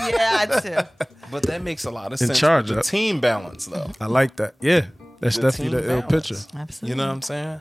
yeah, I do. But that makes a lot of sense. In sense. charge for the of- teame balance, though. I like that. Yeah, that's The definitely the ill balance. picture. Absolutely. You know what I'm saying?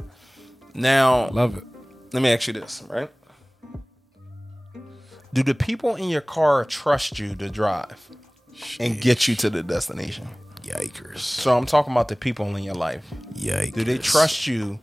Now, Love it. let me ask you this, right? Do the people in your car trust you to drive and get you to the destination? Yikers. So I'm talking about the people in your life. Yikers. Do they trust you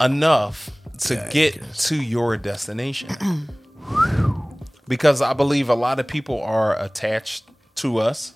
enough to get to your destination? because I believe a lot of people are attached to us.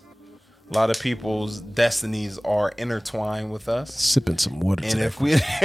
A lot of people's destinies are intertwined with us. Sipping some water And today. if we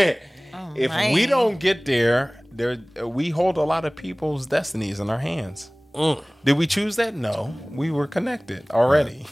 if we don't get there, there we hold a lot of people's destinies in our hands. Mm. Did we choose that? No, we were connected already.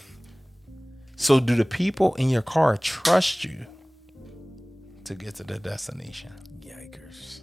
So, do the people in your car trust you to get to the destination? Yikers.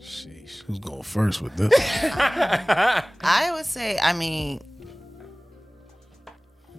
Sheesh. Who's going first with this? I would say, I mean,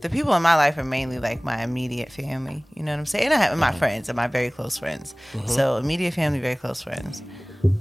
the people in my life are mainly like my immediate family. You know what I'm saying? And I have my friends and my very close friends. So immediate family, very close friends.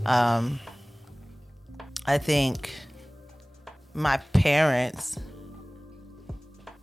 Um, I think my parents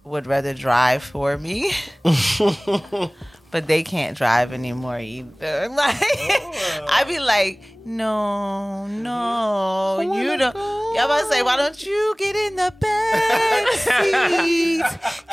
would rather drive for me. But they can't drive anymore either. Like oh. I'd be like, no, no, you don't. Y'all about to say, why don't you get in the back seat?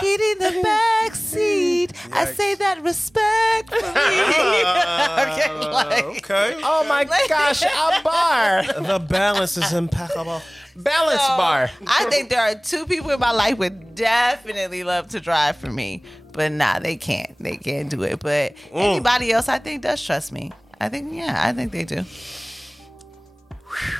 Get in the back seat. I say that respectfully. okay, uh, like, Okay. Oh my gosh, a bar. The balance is impeccable. Balance so, bar. I think there are two people in my life would definitely love to drive for me, but nah, they can't. They can't do it. But anybody else, I think, does trust me. I think, yeah, I think they do.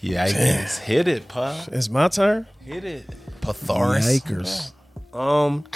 Yeah, hit it, pa. It's my turn. Hit it. Pathoris. Yikers. Um.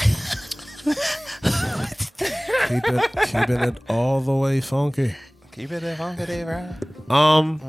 keep it, keeping it all the way funky. Keep it funky, right? Um,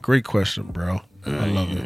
great question, bro. I love it.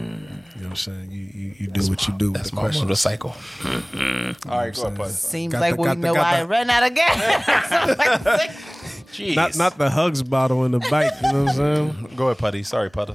You I'm saying? You you, you do what you do with That's the my question. motorcycle. All right, go ahead, bud. Seems Got like the- we got the- know why I the- ran out of gas. Jeez. Not not the hugs bottle in the bike. You know what I'm saying? Go ahead, Putty. Sorry, Putty.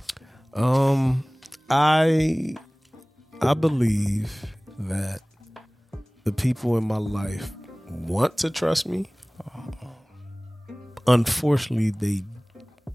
Um, I I believe that the people in my life want to trust me. Unfortunately, they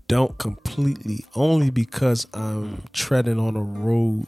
don't completely. Only because I'm treading on a road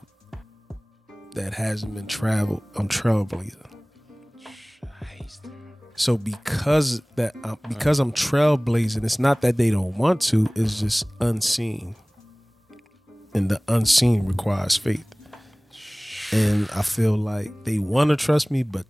that hasn't been traveled. I'm trailblazer. So because that uh, because I'm trailblazing, it's not that they don't want to. It's just unseen and the unseen requires faith. And I feel like they want to trust me, but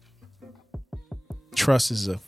trust is a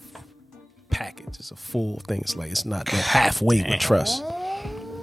package. It's a full thing. It's like it's not that halfway with trust.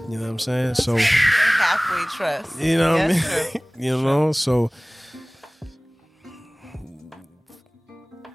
You know what I'm saying? So Halfway trust. you know what I mean? you know, so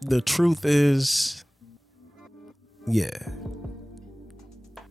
the truth is yeah.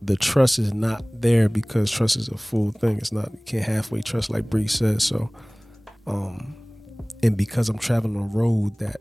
The trust is not there because trust is a full thing. It's not you can't halfway trust like Bree said. So um and because I'm traveling a road that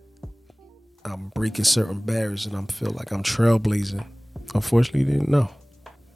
I'm breaking certain barriers and I'm feel like I'm trailblazing, unfortunately didn't know.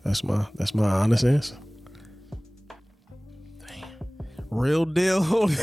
That's my that's my honest answer. Damn. Real deal.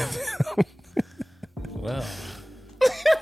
Well,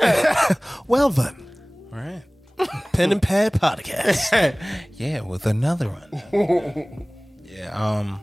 well then, all right. pen and pad podcast. Yeah, with another one. yeah, um,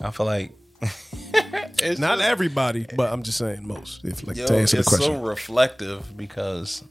I feel like it's Not just- everybody, but I'm just saying most. If like Yo, to answer the question. it's question. so reflective because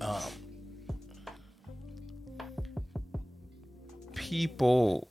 um, people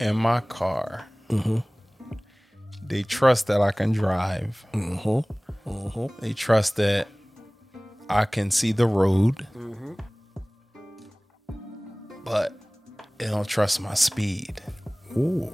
in my car they trust that I can drive. They trust that I can see the road, but they don't trust my speed. Ooh.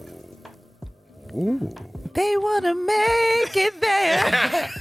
Ooh. They want to make it there.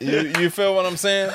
You, you feel what I'm saying?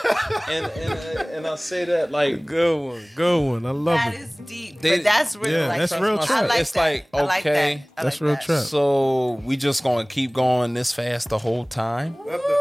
And and uh, and I say that like good one, good one. I love that it. is deep. They- but that's real. Yeah, like, that's real my- trap. Like It's that. like, I like that. okay. I That's like real that. trap. So we just gonna keep going this fast the whole time? Ooh, holding on to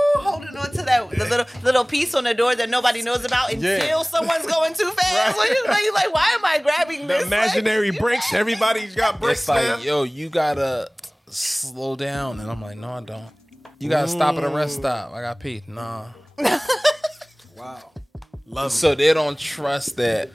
that the little little piece on the door that nobody knows about until Yeah. someone's going too fast. Like, you like, you like, why am I grabbing The this? imaginary Like, brakes. Everybody's got brakes It's like, yo, you gotta slow down, and I'm like, no, I don't. You gotta stop at a rest mm. stop. I got pee. Nah. Wow, love So they don't trust that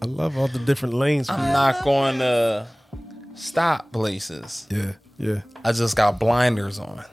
I love all the different lanes. I'm not going to stop places. yeah, yeah. I just got blinders on.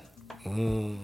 Mm.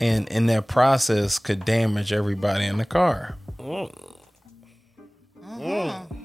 And in that process could damage everybody in the car.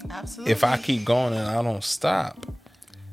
Absolutely. If I keep going and I don't stop,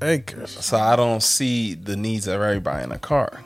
Yikers. so I don't see the needs of everybody in the car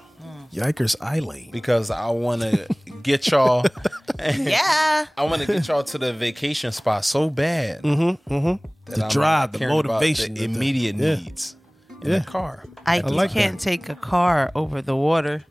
Yikers, eye lane. because I want to get y'all. yeah. I want to get y'all to the vacation spot so bad. Mm-hmm, mm-hmm. The drive, the motivation, the the- the- immediate yeah. needs in Yeah. the car. I, like can't take a car over the water.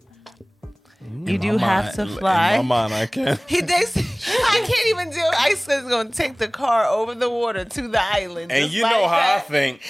You do In have mind- to fly. In my mind, I can't. He thinks I can't even do. Iceland's gonna take the car over the water to the island. And you like know how I think.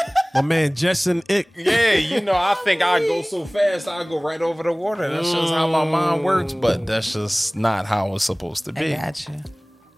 My man Justin Ick. Yeah, you know, I think I go so fast, I go right over the water. That's just how my mind mm. works, but that's just not how it's supposed to I be. got you.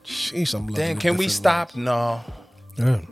Jeez, I'm loving Then can we different stop? No. lanes.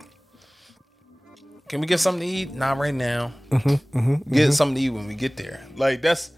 Can we get something to eat? Not right now. Mm-hmm, mm-hmm, get mm-hmm. something to eat when we get there. Like that's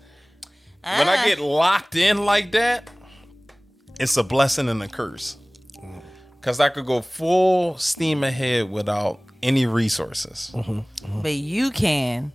when I Ah. get locked in like that. It's a blessing and a curse. Cause I could go full steam ahead without any resources. But you can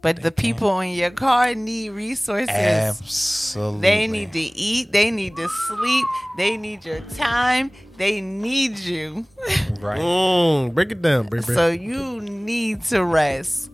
But the people in your car need resources. Absolutely. They need to eat. They need to sleep. They need your time. They need you. right. Mm, break it down, break, break. So you need to rest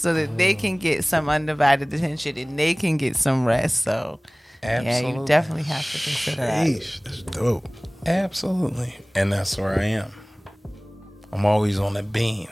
so that they mm. can get some undivided attention and they can get some rest. So yeah, you definitely have to consider that. Sheesh, that's dope. Absolutely. And that's where I am. I'm always on the beam.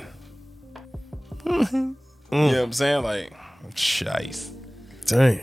You know what I'm saying? Like, shice. Dang.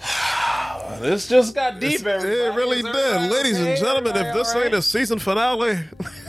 This just got deep. It everybody. really did. everybody Ladies and gentlemen, if this all ain't a season finale.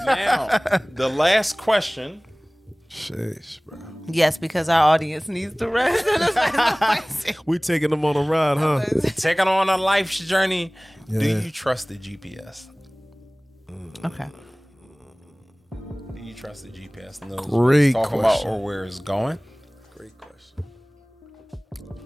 Now, the last question. Sheesh, bro. Yes, because our audience needs to rest. We taking them on a ride, huh? Taking them on a life's journey. Do you trust the GPS? Mm. okay. Do you trust the GPS? Knows what Great it's talking question. about or where it's going? Great question.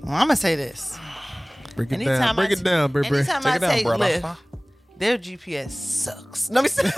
Well, I'm gonna say this. Break it Anytime down. Break I it down, Bri Bri. Anytime Take I it down, take brother. Lyft, their GPS sucks. No, let me see.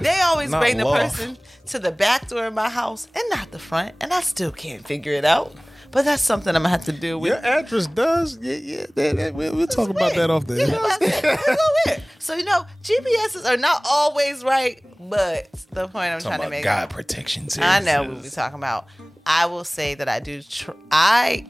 they always Not bring the love. person to the back door of my house and not the front, and I still can't figure it out. But that's something I'm gonna have to deal with. Your address does. Yeah, yeah. That, that, we'll, we'll talk about that off the Yeah, air. that's it. It's so. So you know, GPSs are not always right, but the point I'm Talking trying to make. God protection services. I know what we're talking about. I will say that I do. Tr- I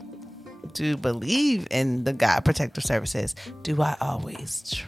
do believe in the God Protective Services. Do I always try?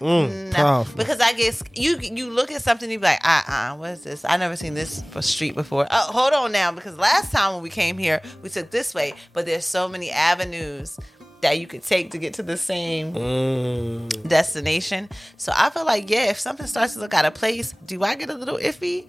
Mm, No, because I guess you you look at something you be like, uh uh, what is this? I never seen this street before. Oh, hold on now, because last time when we came here, we took this way, but there's so many avenues that you could take to get to the same Mm, destination. So I feel like, yeah, if something starts to look out of place, do I get a little iffy?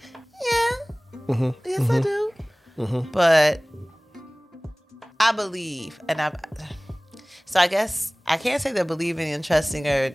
Yeah. Yes, I do. But I believe, and I. So I guess I can't say that believing and trusting are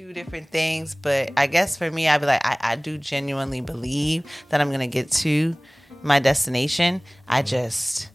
two different things, but I guess for me, I'd be like, I, I do genuinely believe that I'm gonna get to my destination. I just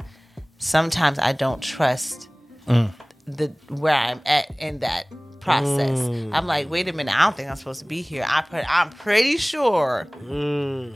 sometimes I don't trust mm. the where I'm at in that process. Mm. I'm like, wait a minute, I don't think I'm supposed to be here. I put, I'm pretty sure mm.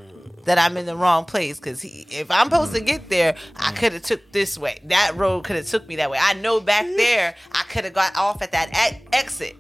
that I'm in the wrong place because if I'm supposed to get there, I could have took this way. That road could have took me that way. I know back there I could have got off at that e- exit.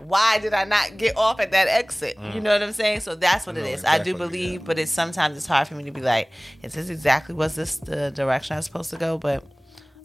Why did I not get off at that exit? You know what I'm saying? So that's what it know is. I do exactly, believe, but it's sometimes it's hard for me to be like, is this exactly was this the direction I was supposed to go? But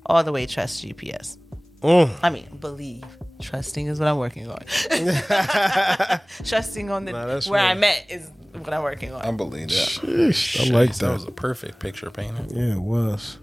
all the way trust GPS. mm. I mean, believe. Trusting is what I'm working on. Trusting on the Nah, where real. I'm at is what I'm working on. I believe that. Sheesh, I like That That was a perfect picture painting. Yeah, it was.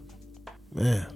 Man.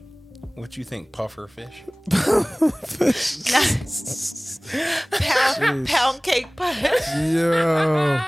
What you think, puffer fish? pound, pound cake punch. Yo.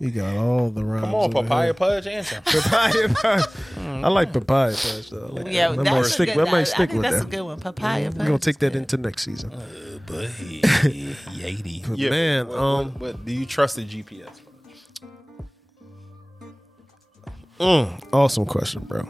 You got all the rhymes. Come on, over papaya here. pudge, answer. Papaya punch. I like papaya punch though. I like Yeah, that. That's might a stick. good, I might I stick think with that's that. a good one. Papaya We're gonna take that good. into next season. But Yady. man, but, um, but, but do you trust the GPS? Mm, awesome question, bro.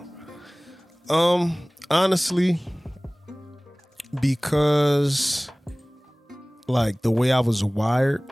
Um, honestly, because like the way I was wired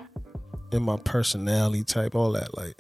and my personality type, all that, like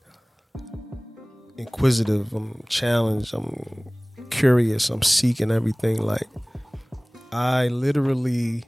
inquisitive, I'm challenged, I'm curious, I'm seeking everything. Like I literally,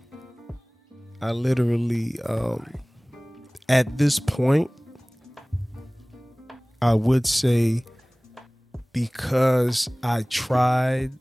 I literally, um, at this point, I would say because I tried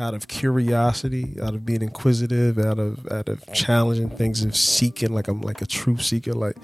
out of curiosity, out of being inquisitive, out of out of challenging things, of seeking, like I'm like a truth seeker. Like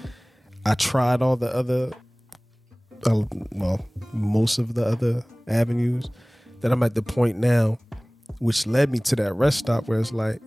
I tried all the other, uh, well, most of the other avenues. That I'm at the point now, which led me to that rest stop where it's like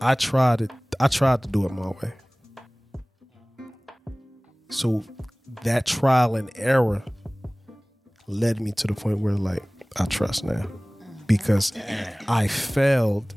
I tried it. I tried to do it my way. So that trial and error led me to the point where like I trust now because I failed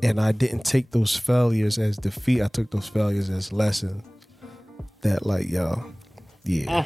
and I didn't take those failures as defeat. I took those failures as lessons that like yo, yeah.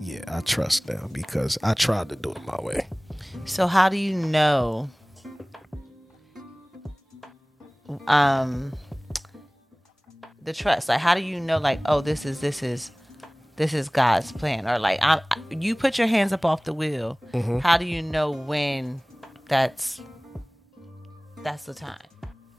Yeah, I trust them because I tried to do it my way. So how do you know? Um, the trust. Like, how do you know? Like, oh, this is this is this is God's plan, or like I, you put your hands up off the wheel. Mm-hmm. How do you know when that's that's the time?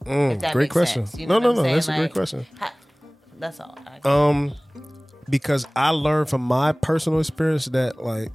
Mm, great question. You no, know no, what no. I'm That's a great question. how- that's all. I- Um, because I learned from my personal experience that like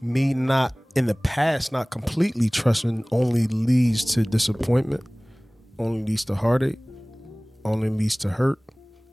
me not in the past not completely trusting only leads to disappointment, only leads to heartache, only leads to hurt,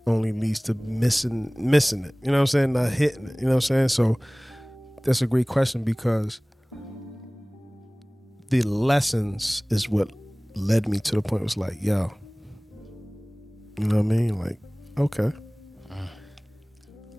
only leads to missing missing it. You know what I'm saying? Not hitting it. You know what I'm saying? So that's a great question because the lessons is what led me to the point. Was like, yo, you know what I mean? Like, okay.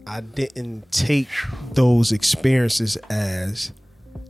I didn't take those experiences as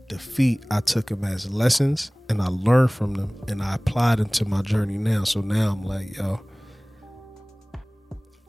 defeat. I took them as lessons and I learned from them and I applied them to my journey now. So now I'm like, yo,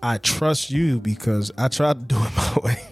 I trust you because I tried to do it my way.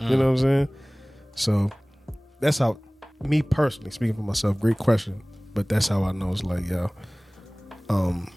You know what I'm saying? So that's how me personally speaking for myself, great question. But that's how I know it's like, yo. Um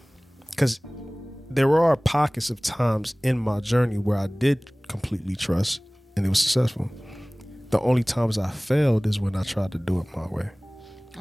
because there are pockets of times in my journey where I did completely trust and it was successful. The only times I failed is when I tried to do it my way.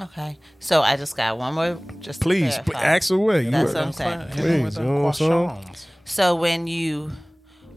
Okay, so I just got one more. Just Please, pl- ask away. You That's are- what I'm saying. Please, you know what I'm saying? So when you,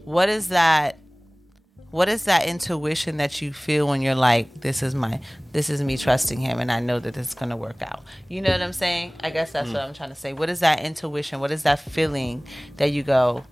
what is that? What is that intuition that you feel when you're like, this is my, this is me trusting him, and I know that it's gonna work out. You know what I'm saying? I guess that's what I'm trying to say. What is that intuition? What is that feeling that you go?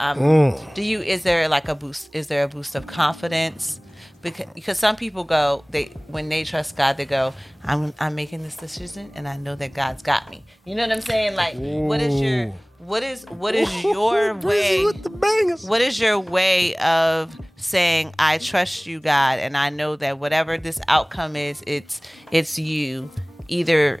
Um, Do you? Is there like a boost? Is there a boost of confidence? Because, because some people go they when they trust God they go I'm I'm making this decision and I know that God's got me. You know what I'm saying? Like what is your Ooh. What is what is your way with the bangers. what is your way of saying I trust you God and I know that whatever this outcome is it's it's you either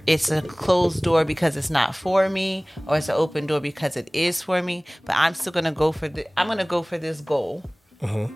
it's a closed door because it's not for me or it's an open door because it is for me but I'm still going to go for the I'm to go for this goal. Uh-huh.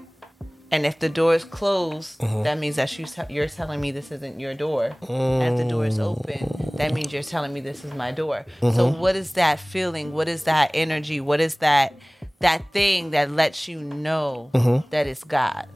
And if the door is closed, mm-hmm. that means that you, you're telling me this isn't your door. As the door is open, that means you're telling me this is my door. So mm-hmm. what is that feeling? What is that energy? What is that that thing that lets you know mm-hmm. that it's God?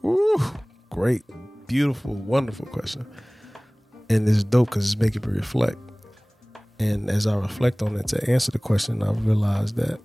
Woo. Great, beautiful, wonderful question. And it's dope because it's making me reflect. And as I reflect on it to answer the question, I realized that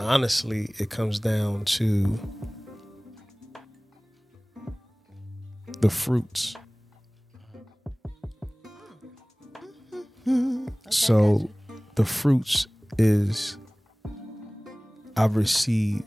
honestly, it comes down to the fruits. Mm-hmm. so the fruits is I've received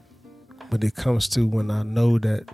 when it comes to when I know that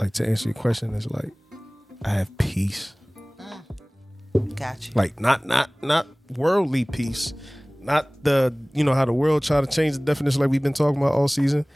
like to answer your question is like I have peace. Mm. Got you. Like not not not worldly peace. Not the you know how the world try to change the definition like we've been talking about all season.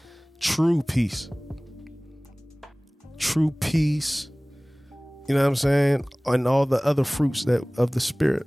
True peace. True peace. You know what I'm saying? And all the other fruits that of the spirit.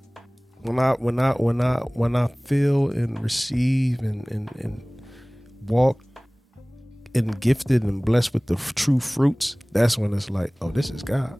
When I when I when I when I feel and receive and and, and walk and gifted and blessed with the f- true fruits, that's when it's like, oh, this is God.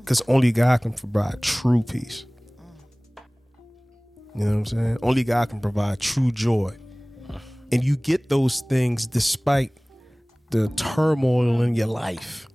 Because only God can provide true peace. You know what I'm saying? Only God can provide true joy. And you get those things despite the turmoil in your life.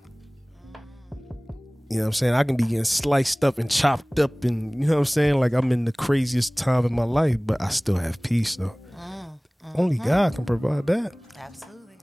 You know what I'm saying? I can be getting sliced up and chopped up and you know what I'm saying? Like I'm in the craziest time of my life, but I still have peace though. Mm, only mm-hmm. God can provide that. Absolutely.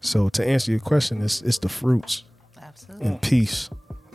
So to answer your question, it's it's the fruits Absolutely. and peace.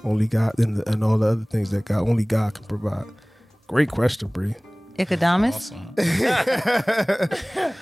Only God and, and all the other things that God only God can provide. Great question, Bree. Icodamus?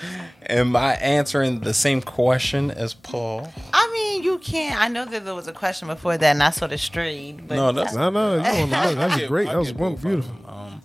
Am I answering the same question as Paul? I mean, you can't. I know that there was a question before that, and I sort of strayed. But No, that's No, no, you on the money. that was great. That was one beautiful. Um,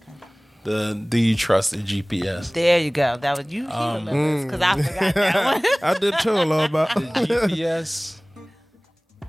the do you trust the GPS? there you go. That was you. He Um, remembers because I forgot that one. I did tell a lot about. The GPS,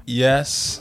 yes,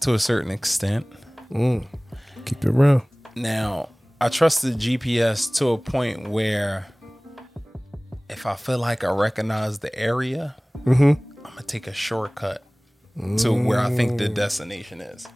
to a certain extent. Mm. Keep it real. Now, I trust the GPS to a point where if I feel like I recognize the area, I'm gonna take a shortcut to where I think the destination is.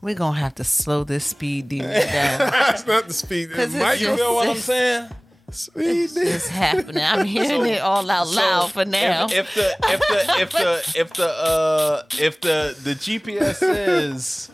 We're gonna have to slow this speed demon down. That's not the speed. 'Cause it's You just- what I'm saying? Sweet. It's happening. I'm hearing it all out loud for now. If, if the if the if the if the uh if the the GPS says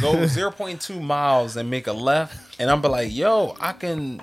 go 0.2 miles and make a left, and I'm be like, yo, I can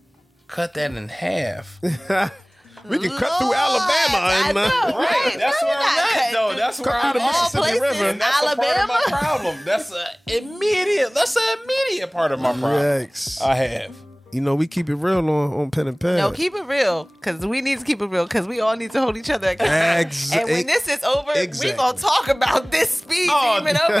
cut that in half. we can cut through Alabama. I and, know, right? That's where I'm at, though. through That's where Cut I'm through the at. all Mississippi places. River. And that's a part of my problem. That's an immediate. That's an immediate part of my problem. Yikes. I have. You know, we keep it real on, on pen and pad. No, keep it real, because we need to keep it real, because we all need to hold each other accountable. Ex- and when this is over, exactly. we gonna talk about this speed Oh, demon over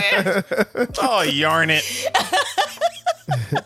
here. Oh, yarn it.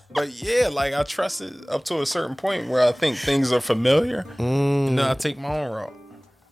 but yeah, like I trust it up to a certain point where I think things are familiar, and then I take my own route.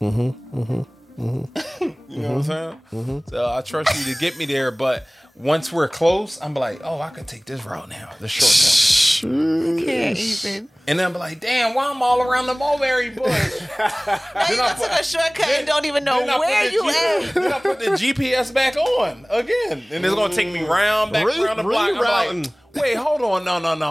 Mm-hmm. Mm-hmm. you know what I'm saying? So I trust you to get me there, but once we're close, I'm like, oh, I could take this route now, the shortcut. Can't even. And then I'm like, damn, why I'm all around the mulberry bush? Now you done took a shortcut and don't even know Then I put where you G- at. Then I put the GPS back on again, and it's gonna take me round back Re- around the block. I'm like, wait, hold on, no, no, no,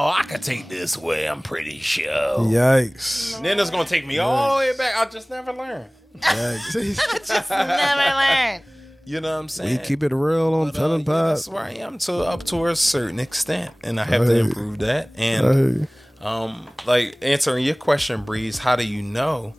I could take this way. I'm pretty sure. Yikes. And then it's gonna take me all the way back. I just never learned. Yikes. I just never learned. You know what I'm saying? we keep it real on pen and pad. that's where I am to up to a certain extent, and I have to improve that. And Hey. um, like answering your question, Breeze, how do you know?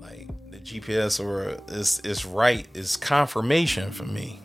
Like the GPS or is is right is confirmation for me.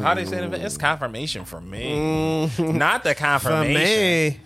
How do you say it? It's mm. confirmation for me, mm. not the For confirmation, me.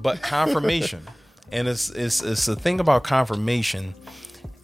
but confirmation. and it's it's it's the thing about confirmation.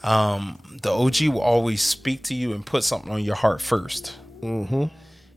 Um, the OG will always speak to you and put something on your heart 1st Mm-hmm.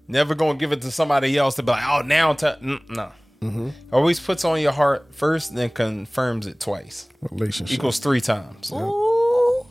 Never gonna give it to somebody else to be like, oh, now t-. Mm, no. Mm-hmm. Always puts on your heart first, then confirms it twice. Relationship. Equals three times. Ooh.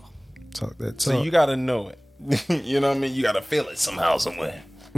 Talk that talk. So you gotta know it. you know what I mean? You gotta feel it somehow, somewhere.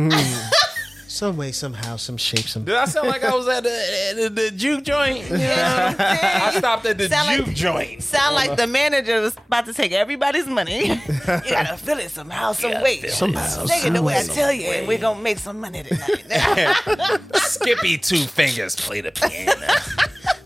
Some way, somehow, some shape, some. Did I sound like I was at the, the, the juke joint? You know? I stopped at the Sound like- juke joint. Sound like the manager was about to take everybody's money. you gotta feel it somehow, some way. Somehow, Take it the way I tell you, and we're gonna make some money tonight. Skippy Two Fingers play the piano.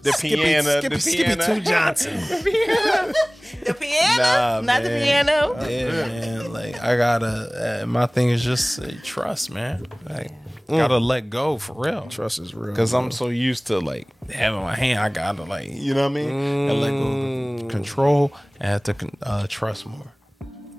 The piano, Skippy, the Skippy piano. Two Johnson. the piano, Nah, not the piano. Yeah, man. Like I gotta. Uh, my thing is just uh, trust, man. Like gotta let go for real. Trust is real. Because I'm so used to like having my hand, I gotta like, you know what I mean? And let go of control and have to uh, trust more.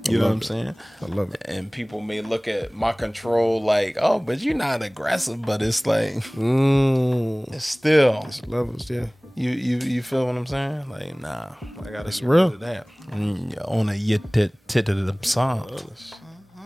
You know what I'm it. saying? I love it. And people may look at my control like, oh, but you're not aggressive, but it's like Mm. it's still Levels, yeah. you you you feel what I'm saying? Like, nah, I gotta It's real. rid of that. Mm, on a yet tit tit of them songs.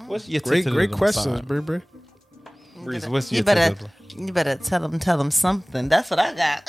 What's your Great, tit- great tit- questions, song? Bree Bree. Breeze, what's You your better, tit- you better tell them, tell them something. That's what I got.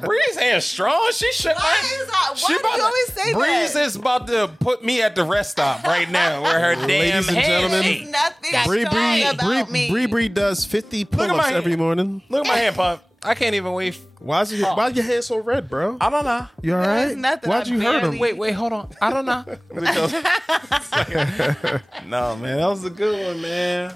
Breeze hand strong. She shook Why my. is that- she do about you to- always say that Breeze that? is about to put me at the rest stop right now, where her damn Ladies and hand gentlemen, shake. Nothing Bree strong Bree, about me. Bree, Bree Bree does 50 pull-ups hand. every morning. Look at my hand pump. I can't even wait. Why is your, why is your hand so red, bro? I don't know. You all There's right? nothing Why'd I you hurt him? barely- Wait, wait, hold on. I don't know. no, man, that was a good one, man.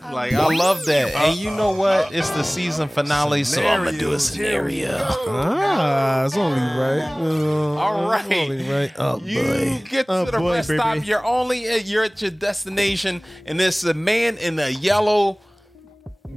Like I love that. And you know what? It's the season finale, so I'm gonna do a scenario. Ah, it's only right. Uh, All right. it's only right. Oh, You boy. get to Oh, the boy, rest baby. stop. You're only at, you're at your destination, and there's a man in a yellow,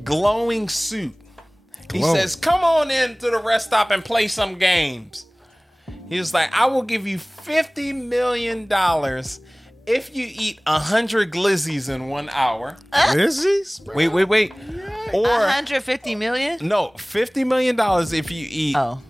glowing suit. He says, "Come on in to the rest stop and play some games." He was like, "I will give you fifty million dollars if you eat a hundred glizzies in one hour." Glizzies? he? Wait, wait, wait. Or 150 million? no, fifty million dollars if you eat Oh,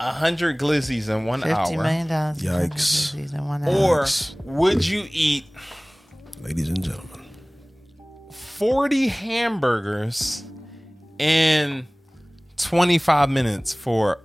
a hundred glizzies in one 50 hour. million dollars. Yikes. In one hour. Or would you eat Ladies and gentlemen. 40 hamburgers in 25 minutes for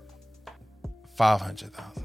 500,000.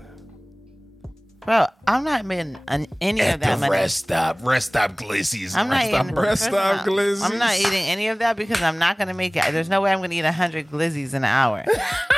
Bro, I'm not making an, any of that money. rest stop, rest stop glizzies. I'm not rest stop eating. burgers. Rest first stop all, glizzies. I'm not eating any of that because I'm not gonna make it. There's no way I'm gonna eat hundred glizzies in an hour.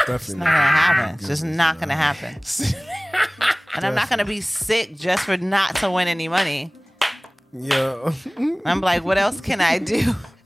It's Definitely not gonna happen. It's just not gonna happen. And I'm not gonna be sick just for not to win any money. Yeah. I'm like, what else can I do?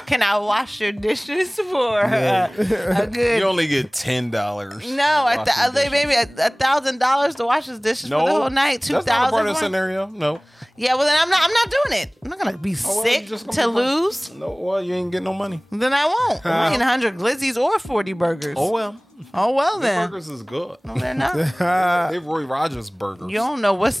can I wash your dishes for uh, a good? You only get ten dollars. no, a th- I think maybe a a thousand dollars to wash his dishes No, for the whole night. Two That's not a part thousand. of the scenario. No. Yeah, well then I'm not. I'm not doing it. I'm not gonna be Oh, well, sick just gonna to be fine. lose. No. Well, you ain't getting no money. Then I won't. I'm eating 100 glizzies or 40 burgers. Oh well. Oh, well then. Burgers is good. No, they're not. They Roy Rogers burgers. You don't know what's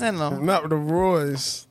in them. Not the Roy's.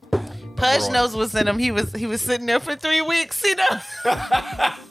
Pudge Roy. knows what's in him. He was he was sitting there for three weeks. You know,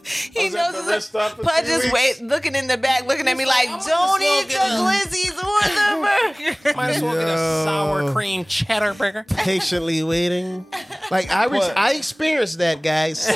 he Was knows. the what's in- for Pudge is weeks? wait, looking in the back, looking at me like, like, "Don't eat the just go glizzies or the burger." Might as well get a sour cream cheddar burger. Patiently waiting. Like I, re- I experienced that, guys.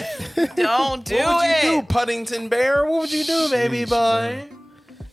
don't do what would it. you do, Puddington Bear? What would you do, baby boy?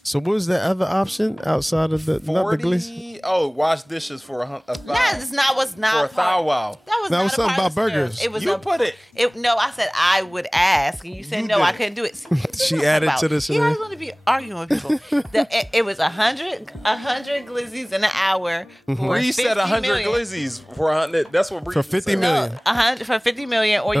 So what was the other option outside of the not the Forty. glizzy? Oh, wash dishes for a, hun- a thou. That is not what's for not a thou part- wow. That was That was something about burgers. It was You a, put it. It, no, I said I would ask, and you said You no, did I couldn't do it. She added to this. You scenario. always want to be arguing with people. the, it, it was a hundred, a hundred glizzies in an hour for Bree said 50 hundred million. glizzies for a hundred. That's what Bree For 50 said. million. No, a hundred for fifty million, or you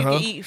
Uh-huh. can eat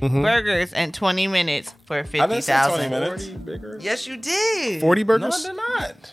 40 burgers in twenty minutes for I fifty didn't say twenty thousand. minutes. Bigger. Yes, you did. Forty No, burgers? they're not.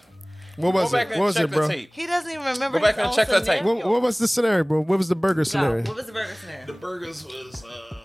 what was Go it? What was it, bro? He doesn't even remember. Go back his and own check that tape. What, what was the scenario, bro? What was the burger No, scenario? what was the burger scenario? The burgers was. Uh,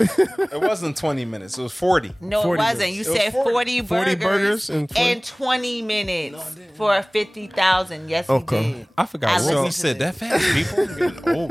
it wasn't twenty minutes. It was forty. No, 40 it wasn't. You It was said 40. 40, 40 burgers, burgers in 20 in 20 minutes for 50,000. Yes, Okay. he did. I forgot I what listened he said that fast. People I'm getting old.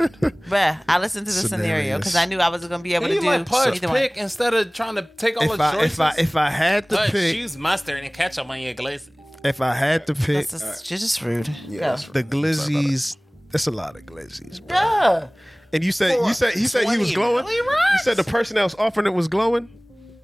Bruh, I listened to the scenario because I knew I wasn't going to be able He to do let Pudge either one. pick instead of trying to take all If the I choices. if I if I had to But pick choose mustard and ketchup on your glazes. if I had to pick This is you're just rude. Go. that's the glizzies, that's a lot of glizzies. Bro. Duh. And you said you said he said he was glowing. You said the person that was offering it was glowing.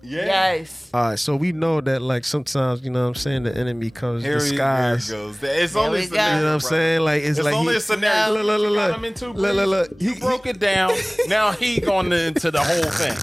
yeah. Yes. All right, so we know that like sometimes you know what I'm saying the enemy comes Here, he, here it disguised. goes. It's There only we a go. scenario, You know what I'm bro. saying? Like it's, It's like only he, a scenario. Look, look, look, You got look. him in two Look, look, look. You He- broke it down. now he going into the whole thing.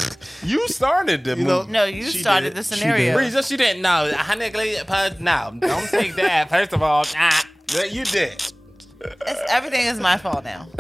You started the know- movie. No, you She started did. the scenario. Bree, just you didn't know. Honey glaze pud. No, don't take that. First of all, ah. Yeah, you did. It's, everything is my fault now.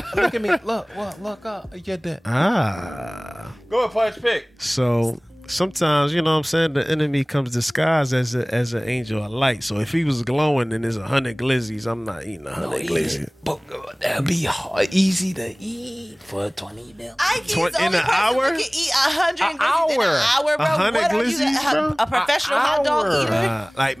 Look at me. Look, look, look up. You did. Ah. Go ahead, punch pick. So sometimes, you know what I'm saying, the enemy comes disguised as a as an angel of light. So if he was glowing and there's a hundred glizzies, I'm not eating a hundred glizzies. But uh, that'd be hard, easy to eat for twenty mil. I Twen- the in an hour? who can eat a hundred An glizzies in an hour. hour, bro. A hundred What you, glizzies, a, bro? a professional An hot dog hour. eater? Uh, like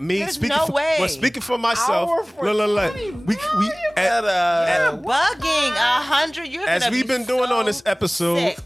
me There's speaking no for, way. well, speaking for myself. Hour for Look, look, look. We we At, uh, Bugging a hundred. You're as gonna we've be been doing on this episode, sick.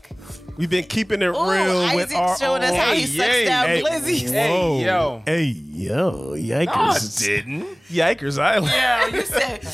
We've been keeping it Ooh, real with Isaac our showing us own- how he Hey, sucks yay. down Hey, glizzies. Hey, yo. Hey, yo. Yikers. didn't. Yikers Island. Yeah, you said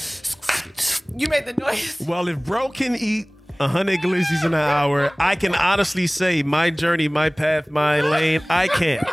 you made the noise. Well, if bro can eat a hundred glizzies in an hour, I can honestly say my journey, my path, my lane, I can't.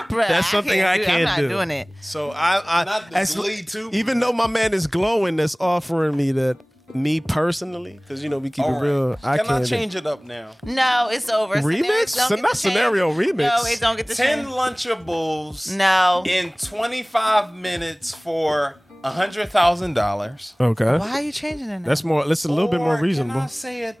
Bruh, That's something I do it. can't I'm not do. doing it. So I, I Not the as- Glee too. even though my man is glowing, that's offering me that. Me personally, because you know we keep All it right. real. I Can I can't do- change it up now? No, it's over. Remix? Scenarios So not scenario, chance. remix. No, it don't get the Ten chance. Lunchables No. in 25 minutes for a hundred thousand dollars. Okay, Why are you changing it? Now? that's more. That's a little bit more Can reasonable. I say it?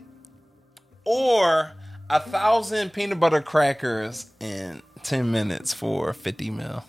Or a thousand peanut butter crackers in ten minutes for fifty mil.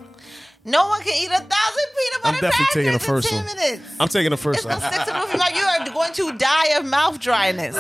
No one can eat a thousand peanut butter I'm definitely taking the crackers first in one. ten minutes. I'm taking the It's first gonna one. stick to the roof mouth. You are going to die of mouth dryness.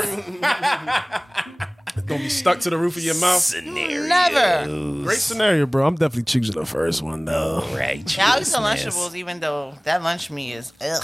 Gonna be stuck to the roof of your mouth. Never. Great scenario, bro. I'm definitely choosing the first one though. Right. Now I eat some Lunchables, even though that lunch meat is ugh.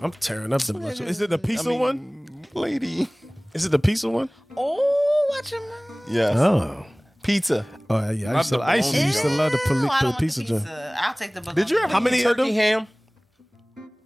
I'm tearing up the lunch. Is it the pizza one? Lady. Is it the pizza one? Oh, watch your mouth. Yes. Oh. Pizza. Oh yeah, I used to, I used to, used to love the, Ew, poli- I the don't want pizza the pizza. I'll take the. Did you ever How many eat of turkey them? ham?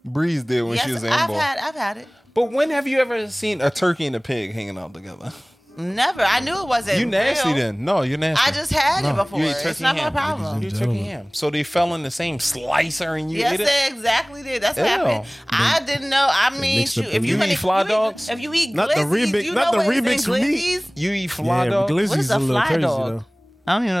Breeze did when Yes, she was in I've Ambo. had. I've had it. But when have you ever seen a turkey and a pig hanging out together? Never. I knew it wasn't. You nasty real. then? No, you're nasty. I just had it before. You ate It's turkey not my problem. You ate turkey ham. So they fell in the same slicer and you Yes, ate it. they exactly did. That's what Ew. happened. I didn't know. I mean, mixed up shoot, if you, meat. gonna- You eat fly you dogs? if you eat Not the remix- you not know the what is in remix for meat. glizzies? You eat fly Yeah, dog, glizzies What is is a a fly crazy dog? though. I don't even know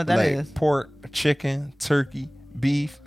what that like is. pork, chicken, turkey, beef.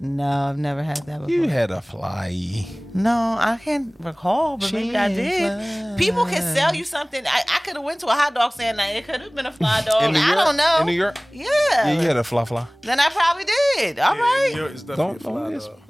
No, I've never had that before. You had a fly. No, I can't recall, but maybe I did. People can sell you something. I, I could have went to a hot dog stand night. It could have been a fly dog. In New I don't know. In New York? Yeah. Yeah, you had a fly fly. Then I probably did. All right. New York Don't- definitely a fly don't- dog.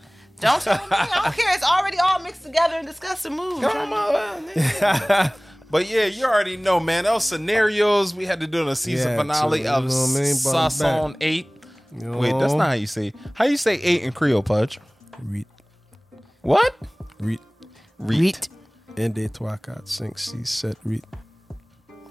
Don't tell me. I don't care. It's already all mixed together and discussed and moved. But yeah, you already know, man. Those scenarios we had to do in the season Yeah, finale of you know what I mean, brought Sasson. Eight. You Wait, that's not how you say. How you say eight in Creole, Pudge? Reet, What? reet. Reet. And de trois quatre cinq six sept reet.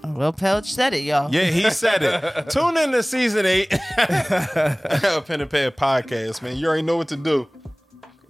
Oh, well, Pelch said it, y'all. Yeah, he said it. Tune in to season eight of Pen and Pad Podcast, man. You already know what to do.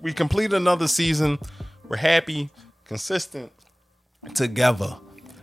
We complete another season. We're happy, consistent, together.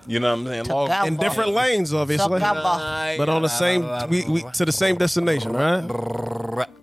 You know what I'm saying? Log- Together. In different lanes, obviously. Together. But on the same we, we to the same destination, right?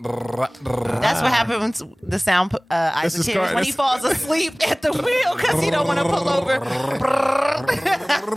That's what happens. The sound uh, This Isaac is hears car- when he falls asleep at the wheel because he don't want to pull over.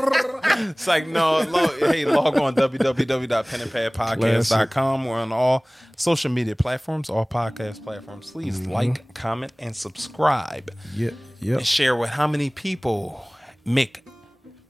It's like, no, log, hey, log on www.penandpadpodcast.com. We're on all social media platforms, all podcast platforms. Please like, comment, and subscribe. Yeah, yep. And share with how many people Mick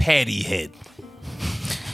Patty Head.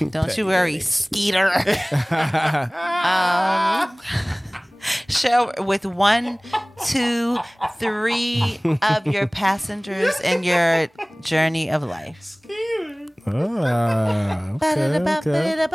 Don't you worry, Skeeter. um, share with one, two, three of your passengers in your journey of life. Ah, okay, okay.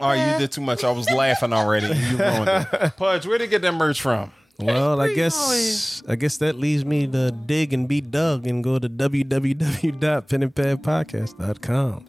Oh, you did too much. I was laughing already. You ruined it. Pudge, where did you get that merch from? Well, I guess I guess that leaves me to dig and be dug and go to www.penandpadpodcast.com.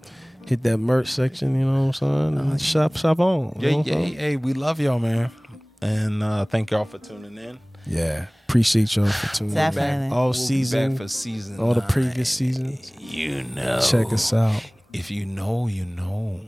Hit that merch section, you know what I'm saying? And shop, shop on. you Yeah, know what yeah, hey, we love y'all, man. And uh, thank y'all for tuning in. Yeah. Appreciate y'all for tuning in. Definitely. All We'll be season, back for season all the previous seasons. You know. Check us out. If you know, you know.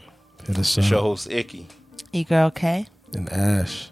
Hit us It's your host, Icky. You girl, okay? And Ash.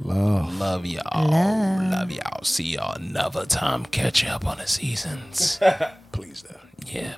Love. Love y'all. Love. Love y'all. See y'all another time. Catch up on the seasons. Please, though. yeah.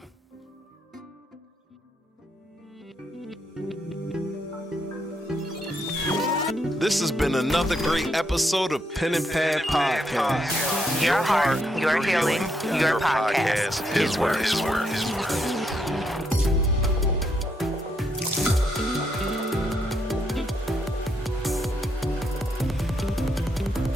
This has been another great episode of Pen and Pad Podcast. Your heart, your healing, your podcast. His word, his word, his word.